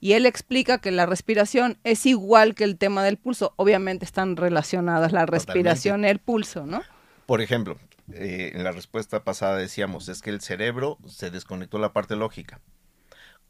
Y él explica que la respiración es igual que el tema del pulso. Obviamente están relacionadas la respiración y el pulso, ¿no? Por ejemplo, eh, en la respuesta pasada decíamos, es que el cerebro se desconectó la parte lógica.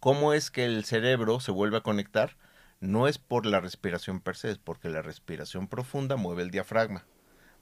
¿Cómo es que el cerebro se vuelve a conectar? No es por la respiración per se, es porque la respiración profunda mueve el diafragma.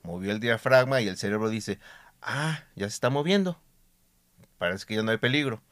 Movió el diafragma y el cerebro dice, ah, ya se está moviendo. Parece que ya no hay peligro.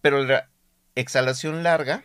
Pero la exhalación larga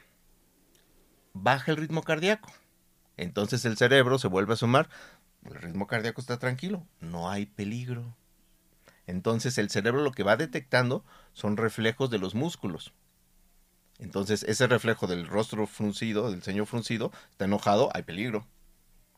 baja el ritmo cardíaco. Entonces el cerebro se vuelve a sumar, el ritmo cardíaco está tranquilo, no hay peligro. Entonces el cerebro lo que va detectando son reflejos de los músculos. Entonces ese reflejo del rostro fruncido, del ceño fruncido, está enojado, hay peligro.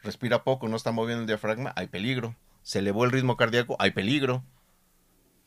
Respira poco, no está moviendo el diafragma, hay peligro. Se elevó el ritmo cardíaco, hay peligro.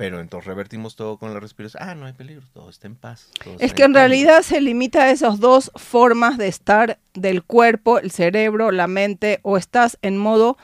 Pero entonces revertimos todo con la respiración. Ah, no hay peligro, todo está en paz. Es que en realidad se limita a esas dos formas de estar del cuerpo, el cerebro, la mente, o estás en modo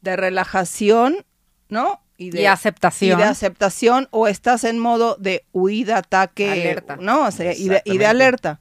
de relajación, ¿no? Y de, aceptación. Y de aceptación, o estás en modo de huida, ataque, alerta. ¿no? O sea, y, de, y de alerta.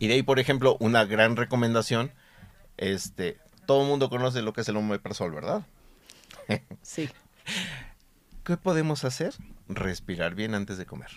Y de ahí, por ejemplo, una gran recomendación, este, todo el mundo conoce lo que es el omeprazol, ¿verdad? Sí. ¿Qué podemos hacer? Respirar bien antes de comer.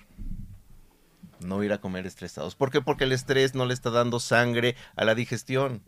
No ir a comer estresados. ¿Por qué? Porque el estrés no le está dando sangre a la digestión.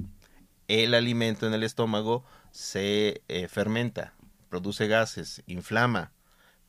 El alimento en el estómago se eh, fermenta, produce gases, inflama.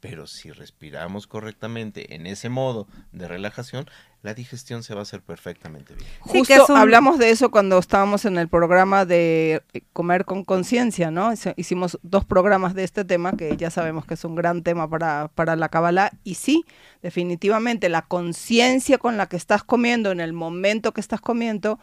Pero si respiramos correctamente en ese modo de relajación, la digestión se va a hacer perfectamente bien. Justo hablamos de eso cuando estábamos en el programa de eh, comer con conciencia, ¿no? Hicimos dos programas de este tema que ya sabemos que es un gran tema para, para la Kabbalah. Y sí, definitivamente la conciencia con la que estás comiendo en el momento que estás comiendo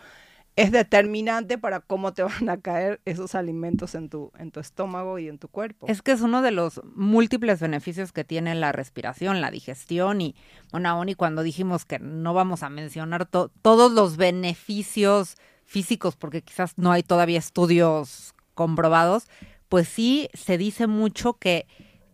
es determinante para cómo te van a caer esos alimentos en tu, en tu estómago y en tu cuerpo. Es que es uno de los múltiples beneficios que tiene la respiración, la digestión y, bueno, aún y cuando dijimos que no vamos a mencionar todos los beneficios físicos, porque quizás no hay todavía estudios comprobados, pues sí se dice mucho que,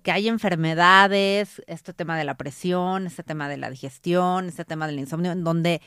que hay enfermedades, este tema de la presión, este tema de la digestión, este tema del insomnio, en donde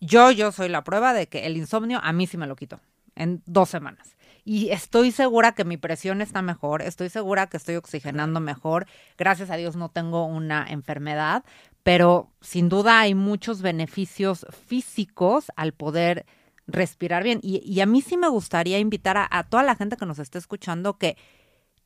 yo, yo soy la prueba de que el insomnio a mí sí me lo quito en dos semanas. Y estoy segura que mi presión está mejor, estoy segura que estoy oxigenando mejor. Gracias a Dios no tengo una enfermedad, pero sin duda hay muchos beneficios físicos al poder respirar bien. Y, a mí sí me gustaría invitar a, toda la gente que nos esté escuchando que,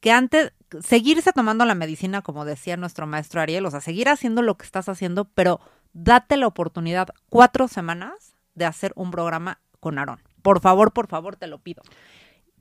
que antes, seguirse tomando la medicina, como decía nuestro maestro Ariel, o sea, seguir haciendo lo que estás haciendo, pero date la oportunidad cuatro semanas de hacer un programa con Aarón. Por favor, por favor, te lo pido.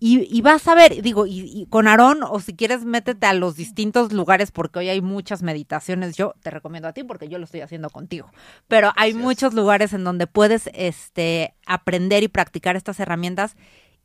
Y, vas a ver, digo, y, con Aarón, o si quieres, métete a los distintos lugares, porque hoy hay muchas meditaciones. Yo te recomiendo a ti, porque yo lo estoy haciendo contigo. Pero hay muchos lugares en donde puedes este, aprender y practicar estas herramientas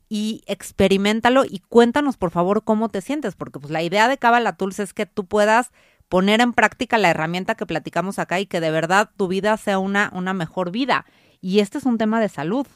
y experimentalo y cuéntanos, por favor, cómo te sientes, porque pues la idea de Kabbalah Tools es que tú puedas poner en práctica la herramienta que platicamos acá y que de verdad tu vida sea una, una mejor vida. Y este es un tema de salud.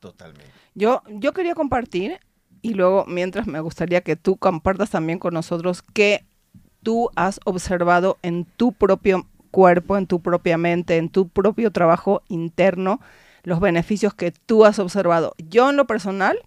Totalmente. Yo, yo quería compartir y luego mientras me gustaría que tú compartas también con nosotros qué tú has observado en tu propio cuerpo, en tu propia mente, en tu propio trabajo interno, los beneficios que tú has observado. Yo en lo personal,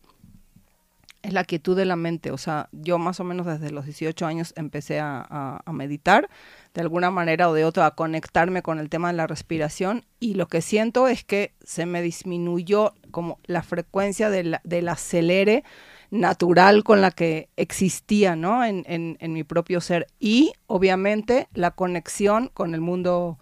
es la quietud de la mente. O sea, yo más o menos desde los 18 años empecé a, meditar, de alguna manera o de otra, a conectarme con el tema de la respiración y lo que siento es que se me disminuyó como la frecuencia del acelere natural con la que existía, ¿no? En, en, mi propio ser y obviamente la conexión con el mundo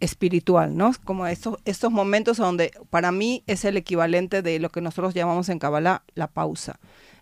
espiritual, ¿no? Como estos, estos momentos donde para mí es el equivalente de lo que nosotros llamamos en Kabbalah la pausa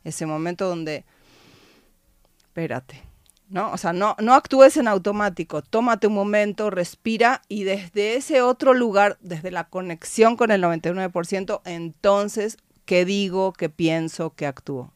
ese momento donde, espérate, ¿no? O sea, no, no actúes en automático, tómate un momento, respira y desde ese otro lugar, desde la conexión con el 99%, entonces, ¿qué digo, qué pienso, qué actúo?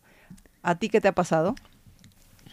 ¿A ti qué te ha pasado?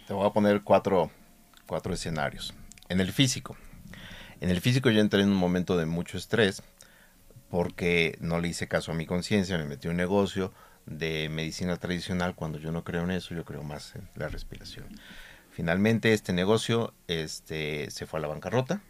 Te voy a poner cuatro, cuatro escenarios. En el físico. En el físico yo entré en un momento de mucho estrés porque no le hice caso a mi conciencia, me metí en un negocio, de medicina tradicional cuando yo no creo en eso, yo creo más en la respiración. Finalmente este negocio este, se fue a la bancarrota,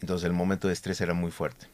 entonces el momento de estrés era muy fuerte.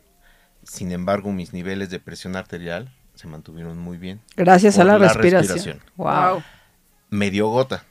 Sin embargo, mis niveles de presión arterial se mantuvieron muy bien. Gracias a la, respiración. Wow. Me dio gota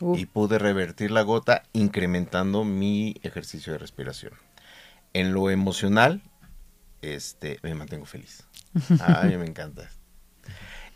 y pude revertir la gota incrementando mi ejercicio de respiración. En lo emocional, este, me mantengo feliz. A mí me encanta.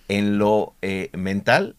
En lo eh, mental,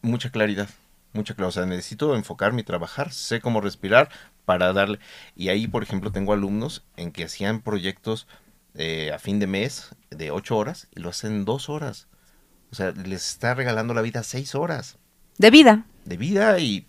mucha claridad, mucha claridad. O sea, necesito enfocarme y trabajar, sé cómo respirar para darle. Y ahí, por ejemplo, tengo alumnos en que hacían proyectos eh, a fin de mes de ocho horas y lo hacen dos horas. O sea, les está regalando la vida seis horas De vida. De vida y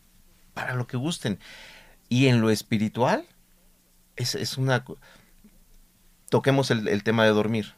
para lo que gusten. Y en lo espiritual, es, es una... Toquemos el, el tema de dormir.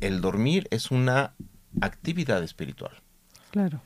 El dormir es una actividad espiritual. Claro.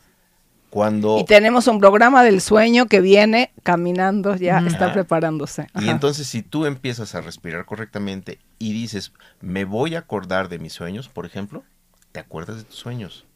Cuando... Y tenemos un programa del sueño que viene caminando, ya está Ajá. preparándose. Y entonces si tú empiezas a respirar correctamente y dices, me voy a acordar de mis sueños, por ejemplo, te acuerdas de tus sueños.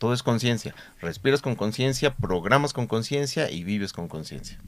Todo es conciencia. Respiras con conciencia, programas con conciencia y vives con conciencia.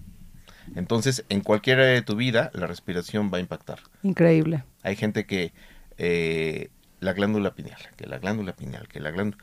Entonces, en cualquier área de tu vida, la respiración va a impactar. Increíble. Hay gente que eh, la glándula pineal, que la glándula pineal, que la glándula...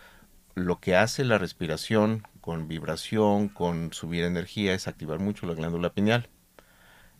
Lo que hace la respiración con vibración, con subir energía, es activar mucho la glándula pineal.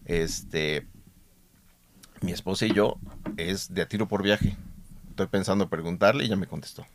Este, mi esposa y yo es de a tiro por viaje. Estoy pensando preguntarle y ya me contestó.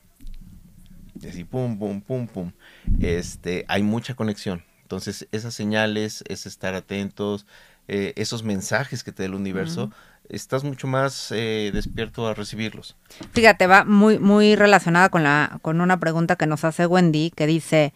Y así, pum, pum, pum, pum. Este, hay mucha conexión. Entonces, esas señales, es estar atentos, eh, esos mensajes que te da el universo, estás mucho más eh, despierto a recibirlos. Fíjate, va muy, muy relacionada con, la, con una pregunta que nos hace Wendy, que dice,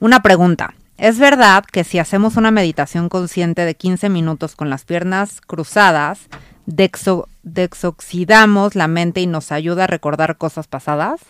una pregunta, ¿es verdad que si hacemos una meditación consciente de 15 minutos con las piernas cruzadas, dexo- desoxidamos la mente y nos ayuda a recordar cosas pasadas?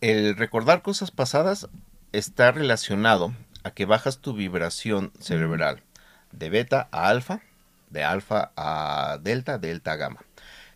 El recordar cosas pasadas está relacionado a que bajas tu vibración cerebral de beta a alfa, de alfa a delta, delta a gamma.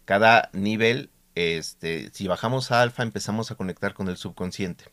Cada nivel, este, si bajamos a alfa, empezamos a conectar con el subconsciente.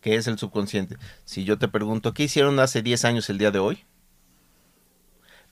¿Qué es el subconsciente? Si yo te pregunto, ¿qué hicieron hace 10 años el día de hoy?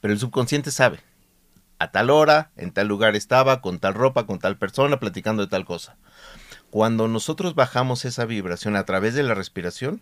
Pero el subconsciente sabe. A tal hora, en tal lugar estaba, con tal ropa, con tal persona, platicando de tal cosa. Cuando nosotros bajamos esa vibración a través de la respiración,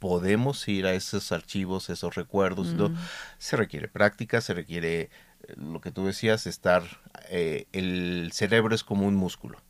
podemos ir a esos archivos, esos recuerdos. ¿no? Se requiere práctica, se requiere eh, lo que tú decías, estar... eh, el cerebro es como un músculo.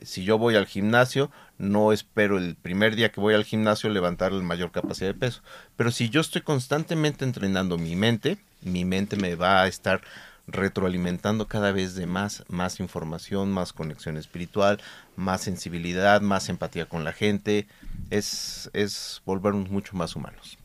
Si yo voy al gimnasio, no espero el primer día que voy al gimnasio levantar la mayor capacidad de peso. Pero si yo estoy constantemente entrenando mi mente, mi mente me va a estar retroalimentando cada vez de más, más información, más conexión espiritual, más sensibilidad, más empatía con la gente. Es, es volvernos mucho más humanos.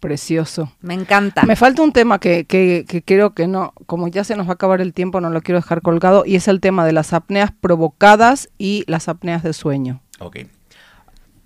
Precioso. Me encanta. Me falta un tema que, que, que creo que no, como ya se nos va a acabar el tiempo, no lo quiero dejar colgado, y es el tema de las apneas provocadas y las apneas de sueño. Ok.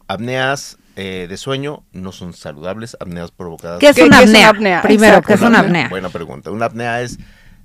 Apneas eh, de sueño no son saludables, apneas provocadas. ¿Qué es ¿Qué- una qué es una apnea? apnea? Primero, Exacto. ¿qué es una apnea? Buena pregunta. Una apnea es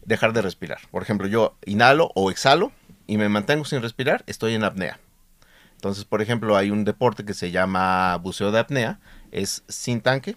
dejar de respirar. Por ejemplo, yo inhalo o exhalo y me mantengo sin respirar, estoy en apnea. Entonces, por ejemplo, hay un deporte que se llama buceo de apnea. Es sin tanque,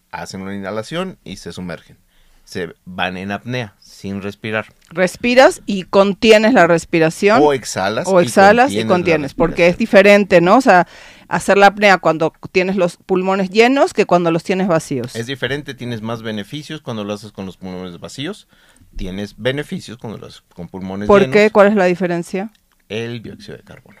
hacen una inhalación y se sumergen. Se van en apnea, sin respirar. Respiras y contienes la respiración. O exhalas. o exhalas y contienes, porque es diferente, ¿no? O sea, hacer la apnea cuando tienes los pulmones llenos que cuando los tienes vacíos. Es diferente, tienes más beneficios cuando lo haces con los pulmones vacíos. Tienes beneficios cuando lo haces con pulmones ¿Por llenos. qué? ¿Cuál es la diferencia? El dióxido de carbono.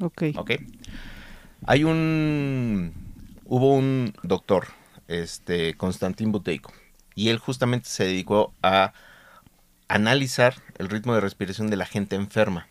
Ok. ¿Ok? Hay un... Hubo un doctor, este, Konstantin Buteyko, y él justamente se dedicó a analizar el ritmo de respiración de la gente enferma.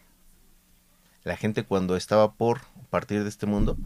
La gente cuando estaba por partir de este mundo.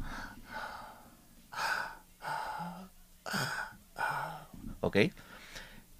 ¿Ok?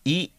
Y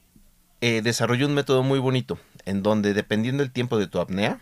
eh, desarrolló un método muy bonito, en donde dependiendo del tiempo de tu apnea,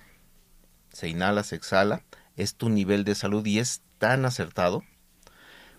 se inhala, se exhala, es tu nivel de salud y es tan acertado.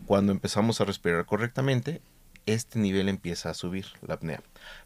Cuando empezamos a respirar correctamente, este nivel empieza a subir, la apnea.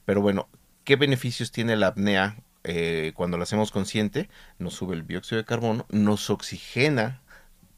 Pero bueno, ¿qué beneficios tiene la apnea eh, cuando la hacemos consciente? Nos sube el dióxido de carbono, nos oxigena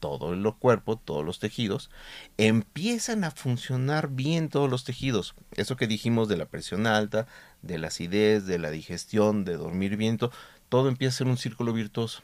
todo el cuerpo, todos los tejidos, empiezan a funcionar bien todos los tejidos. Eso que dijimos de la presión alta, de la acidez, de la digestión, de dormir bien, to- todo empieza a ser un círculo virtuoso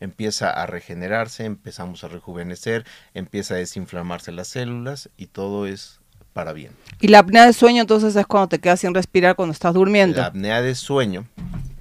empieza a regenerarse, empezamos a rejuvenecer, empieza a desinflamarse las células y todo es para bien. Y la apnea de sueño entonces es cuando te quedas sin respirar cuando estás durmiendo. La apnea de sueño,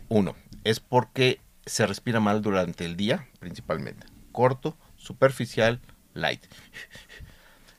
uno, es porque se respira mal durante el día, principalmente. Corto, superficial, light.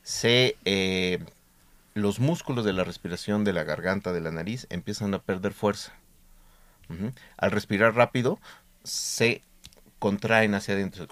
Se, eh, los músculos de la respiración de la garganta, de la nariz, empiezan a perder fuerza. Al respirar rápido, se contraen hacia adentro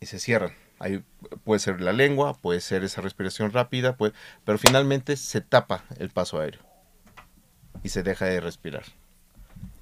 y se cierran. Ahí puede ser la lengua, puede ser esa respiración rápida, puede, pero finalmente se tapa el paso aéreo y se deja de respirar.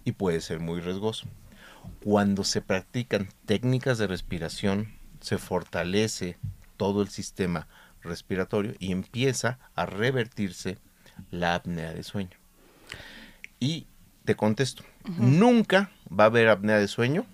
Y puede ser muy riesgoso. Cuando se practican técnicas de respiración, se fortalece todo el sistema respiratorio y empieza a revertirse la apnea de sueño. Y te contesto, nunca va a haber apnea de sueño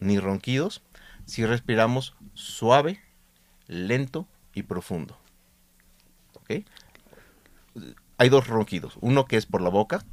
ni ronquidos si respiramos suave, lento y profundo. Hay dos ronquidos, uno que es por la boca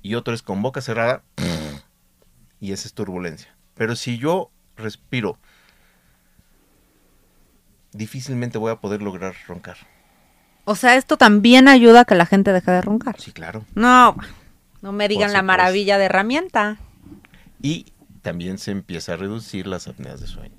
y otro es con boca cerrada y esa es turbulencia. Pero si yo respiro, difícilmente voy a poder lograr roncar. O sea, esto también ayuda a que la gente deje de roncar. Sí, claro. No, no me digan la maravilla de herramienta. Y también se empieza a reducir las apneas de sueño.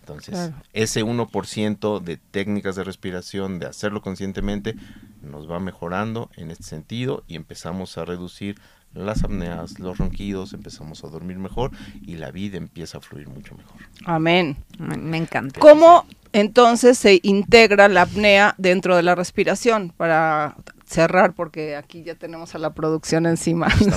Entonces, Claro. ese 1% de técnicas de respiración, de hacerlo conscientemente, nos va mejorando en este sentido y empezamos a reducir las apneas, los ronquidos, empezamos a dormir mejor y la vida empieza a fluir mucho mejor. Amén. Me, me encanta. ¿Cómo entonces se integra la apnea dentro de la respiración? Para cerrar, porque aquí ya tenemos a la producción encima. Está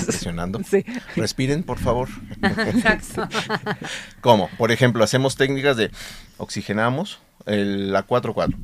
presionando. Sí. Respiren, por favor. Exacto. ¿Cómo? Por ejemplo, hacemos técnicas de oxigenamos el- la 4-4.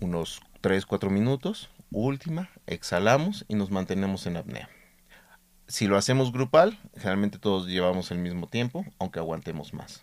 Unos 3-4 minutos. Última, exhalamos y nos mantenemos en apnea. Si lo hacemos grupal, generalmente todos llevamos el mismo tiempo, aunque aguantemos más.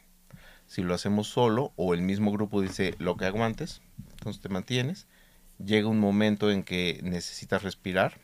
Si lo hacemos solo o el mismo grupo dice lo que aguantes, entonces te mantienes. Llega un momento en que necesitas respirar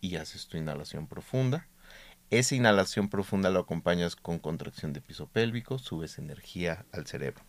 y haces tu inhalación profunda. Esa inhalación profunda lo acompañas con contracción de piso pélvico, subes energía al cerebro.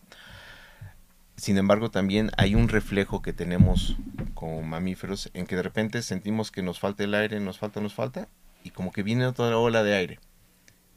Sin embargo, también hay un reflejo que tenemos como mamíferos en que de repente sentimos que nos falta el aire, nos falta, nos falta, y como que viene otra ola de aire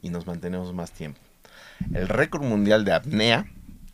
y nos mantenemos más tiempo. El récord mundial de apnea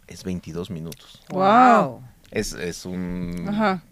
es 22 minutos. Wow. Es, es un, Ajá.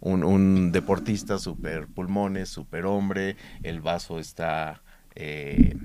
un, un deportista super pulmones, super hombre, el vaso está eh,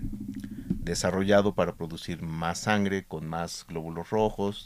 desarrollado para producir más sangre, con más glóbulos rojos,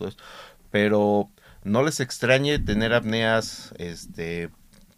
pero no les extrañe tener apneas este,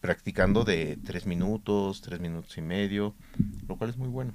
practicando de 3 minutos, 3 minutos y medio, lo cual es muy bueno.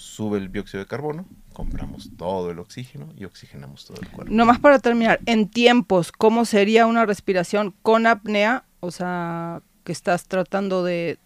Sube el dióxido de carbono, compramos todo el oxígeno y oxigenamos todo el cuerpo. Nomás para terminar, en tiempos, ¿cómo sería una respiración con apnea? O sea, que estás tratando de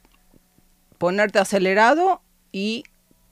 ponerte acelerado y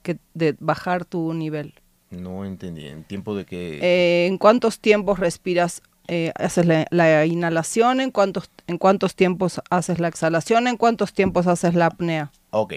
que de bajar tu nivel. No entendí, en tiempo de que... Eh, ¿En cuántos tiempos respiras? eh, haces la, la inhalación, ¿en cuántos, ¿en cuántos tiempos haces la exhalación? ¿En cuántos tiempos haces la apnea? Ok.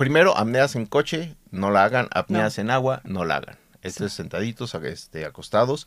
Primero, apneas en coche, no la hagan. Apneas en agua, no la hagan. Estos sentaditos, este, acostados,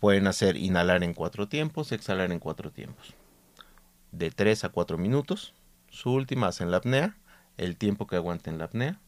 pueden hacer inhalar en cuatro tiempos, exhalar en cuatro tiempos. De tres a cuatro minutos. Su última hacen la apnea. El tiempo que aguanten la apnea.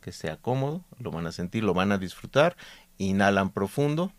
Que sea cómodo, lo van a sentir, lo van a disfrutar. Inhalan profundo.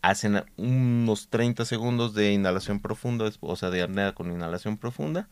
Hacen unos 30 segundos de inhalación profunda, o sea, de apnea con inhalación profunda.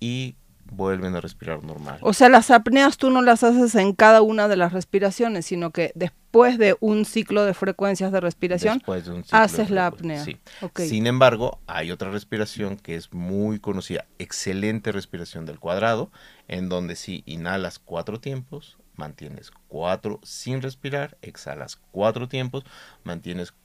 Y vuelven a respirar normal. O sea, las apneas tú no las haces en cada una de las respiraciones, sino que después de un ciclo de frecuencias de respiración, de un haces de la apnea. sí. Ok. Sin embargo, hay otra respiración que es muy conocida, excelente respiración del cuadrado, en donde si inhalas cuatro tiempos, mantienes cuatro sin respirar, exhalas cuatro tiempos, mantienes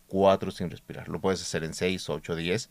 cuatro sin respirar. Lo puedes hacer en seis, ocho, diez.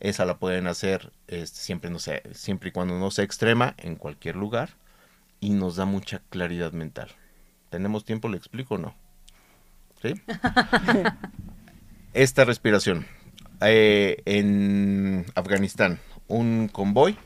Esa la pueden hacer este, siempre, no sé, siempre y cuando no sea extrema, en cualquier lugar, y nos da mucha claridad mental. ¿Tenemos tiempo? ¿Le explico o no? ¿Sí? Esta respiración. Eh, en Afganistán, un convoy,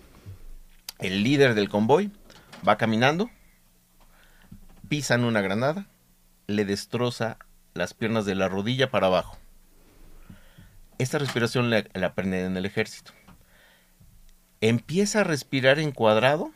el líder del convoy va caminando, pisan una granada, le destroza las piernas de la rodilla para abajo. Esta respiración la, la aprenden en el ejército. Empieza a respirar en cuadrado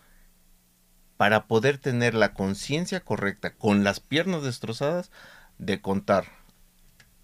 para poder tener la conciencia correcta con las piernas destrozadas de contar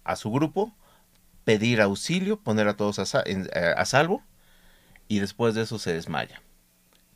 a su grupo, pedir auxilio, poner a todos a, eh, a salvo y después de eso se desmaya.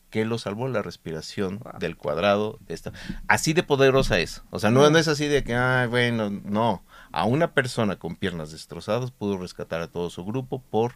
¿Qué lo salvó? La respiración del cuadrado. De esta. Así de poderosa es. O sea, no, no es así de que, ah, bueno, no. A una persona con piernas destrozadas pudo rescatar a todo su grupo por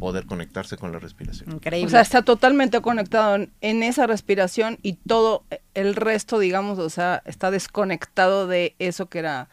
poder conectarse con la respiración. Increíble. O sea, está totalmente conectado en, en esa respiración y todo el resto, digamos, o sea, está desconectado de eso que era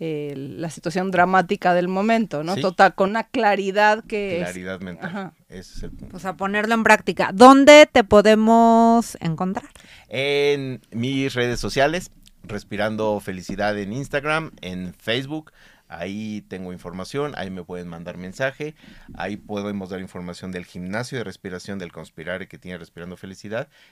eh, la situación dramática del momento, ¿no? Sí. Total, con una claridad que es- Claridad mental. Ajá. Ese es el punto. o sea, ponerlo en práctica. ¿Dónde te podemos encontrar? En mis redes sociales, Respirando Felicidad en Instagram, en Facebook. Ahí tengo información, ahí me pueden mandar mensaje, ahí podemos dar información del gimnasio de respiración del Conspirare que tiene Respirando Felicidad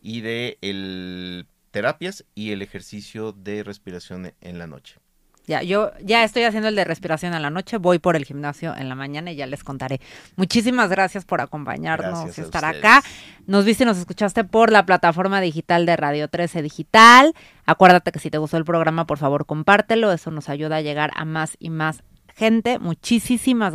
y de el terapias y el ejercicio de respiración en la noche. Ya, yo ya estoy haciendo el de respiración en la noche, voy por el gimnasio en la mañana y ya les contaré. Muchísimas gracias por acompañarnos Gracias y estar acá. Nos viste y nos escuchaste por la plataforma digital de Radio 13 Digital. Acuérdate que si te gustó el programa, por favor, compártelo. Eso nos ayuda a llegar a más y más gente. Muchísimas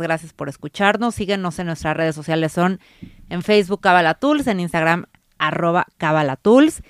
gracias por escucharnos. Síguenos en nuestras redes sociales. Son en Facebook Cabala Tools, en Instagram arroba Cabala Tools.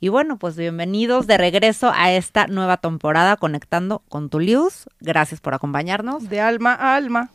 Y bueno, pues bienvenidos de regreso a esta nueva temporada Conectando con tu Luz. Gracias por acompañarnos. de alma a alma.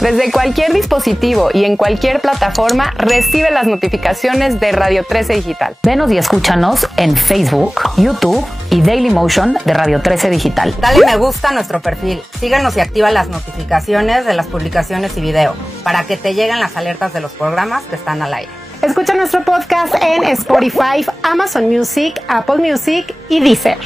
Desde cualquier dispositivo y en cualquier plataforma, recibe las notificaciones de Radio 13 Digital. Venos y escúchanos en Facebook, YouTube y Dailymotion de Radio 13 Digital. Dale me gusta a nuestro perfil. Síguenos y activa las notificaciones de las publicaciones y video para que te lleguen las alertas de los programas que están al aire. Escucha nuestro podcast en Spotify, Amazon Music, Apple Music y Deezer.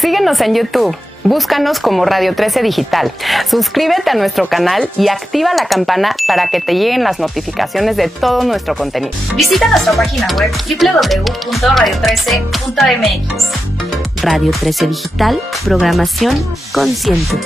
Síguenos en YouTube. Búscanos como Radio 13 Digital. Suscríbete a nuestro canal y activa la campana para que te lleguen las notificaciones de todo nuestro contenido. Visita nuestra página web www.radio13.mx. Radio 13 Digital, programación consciente.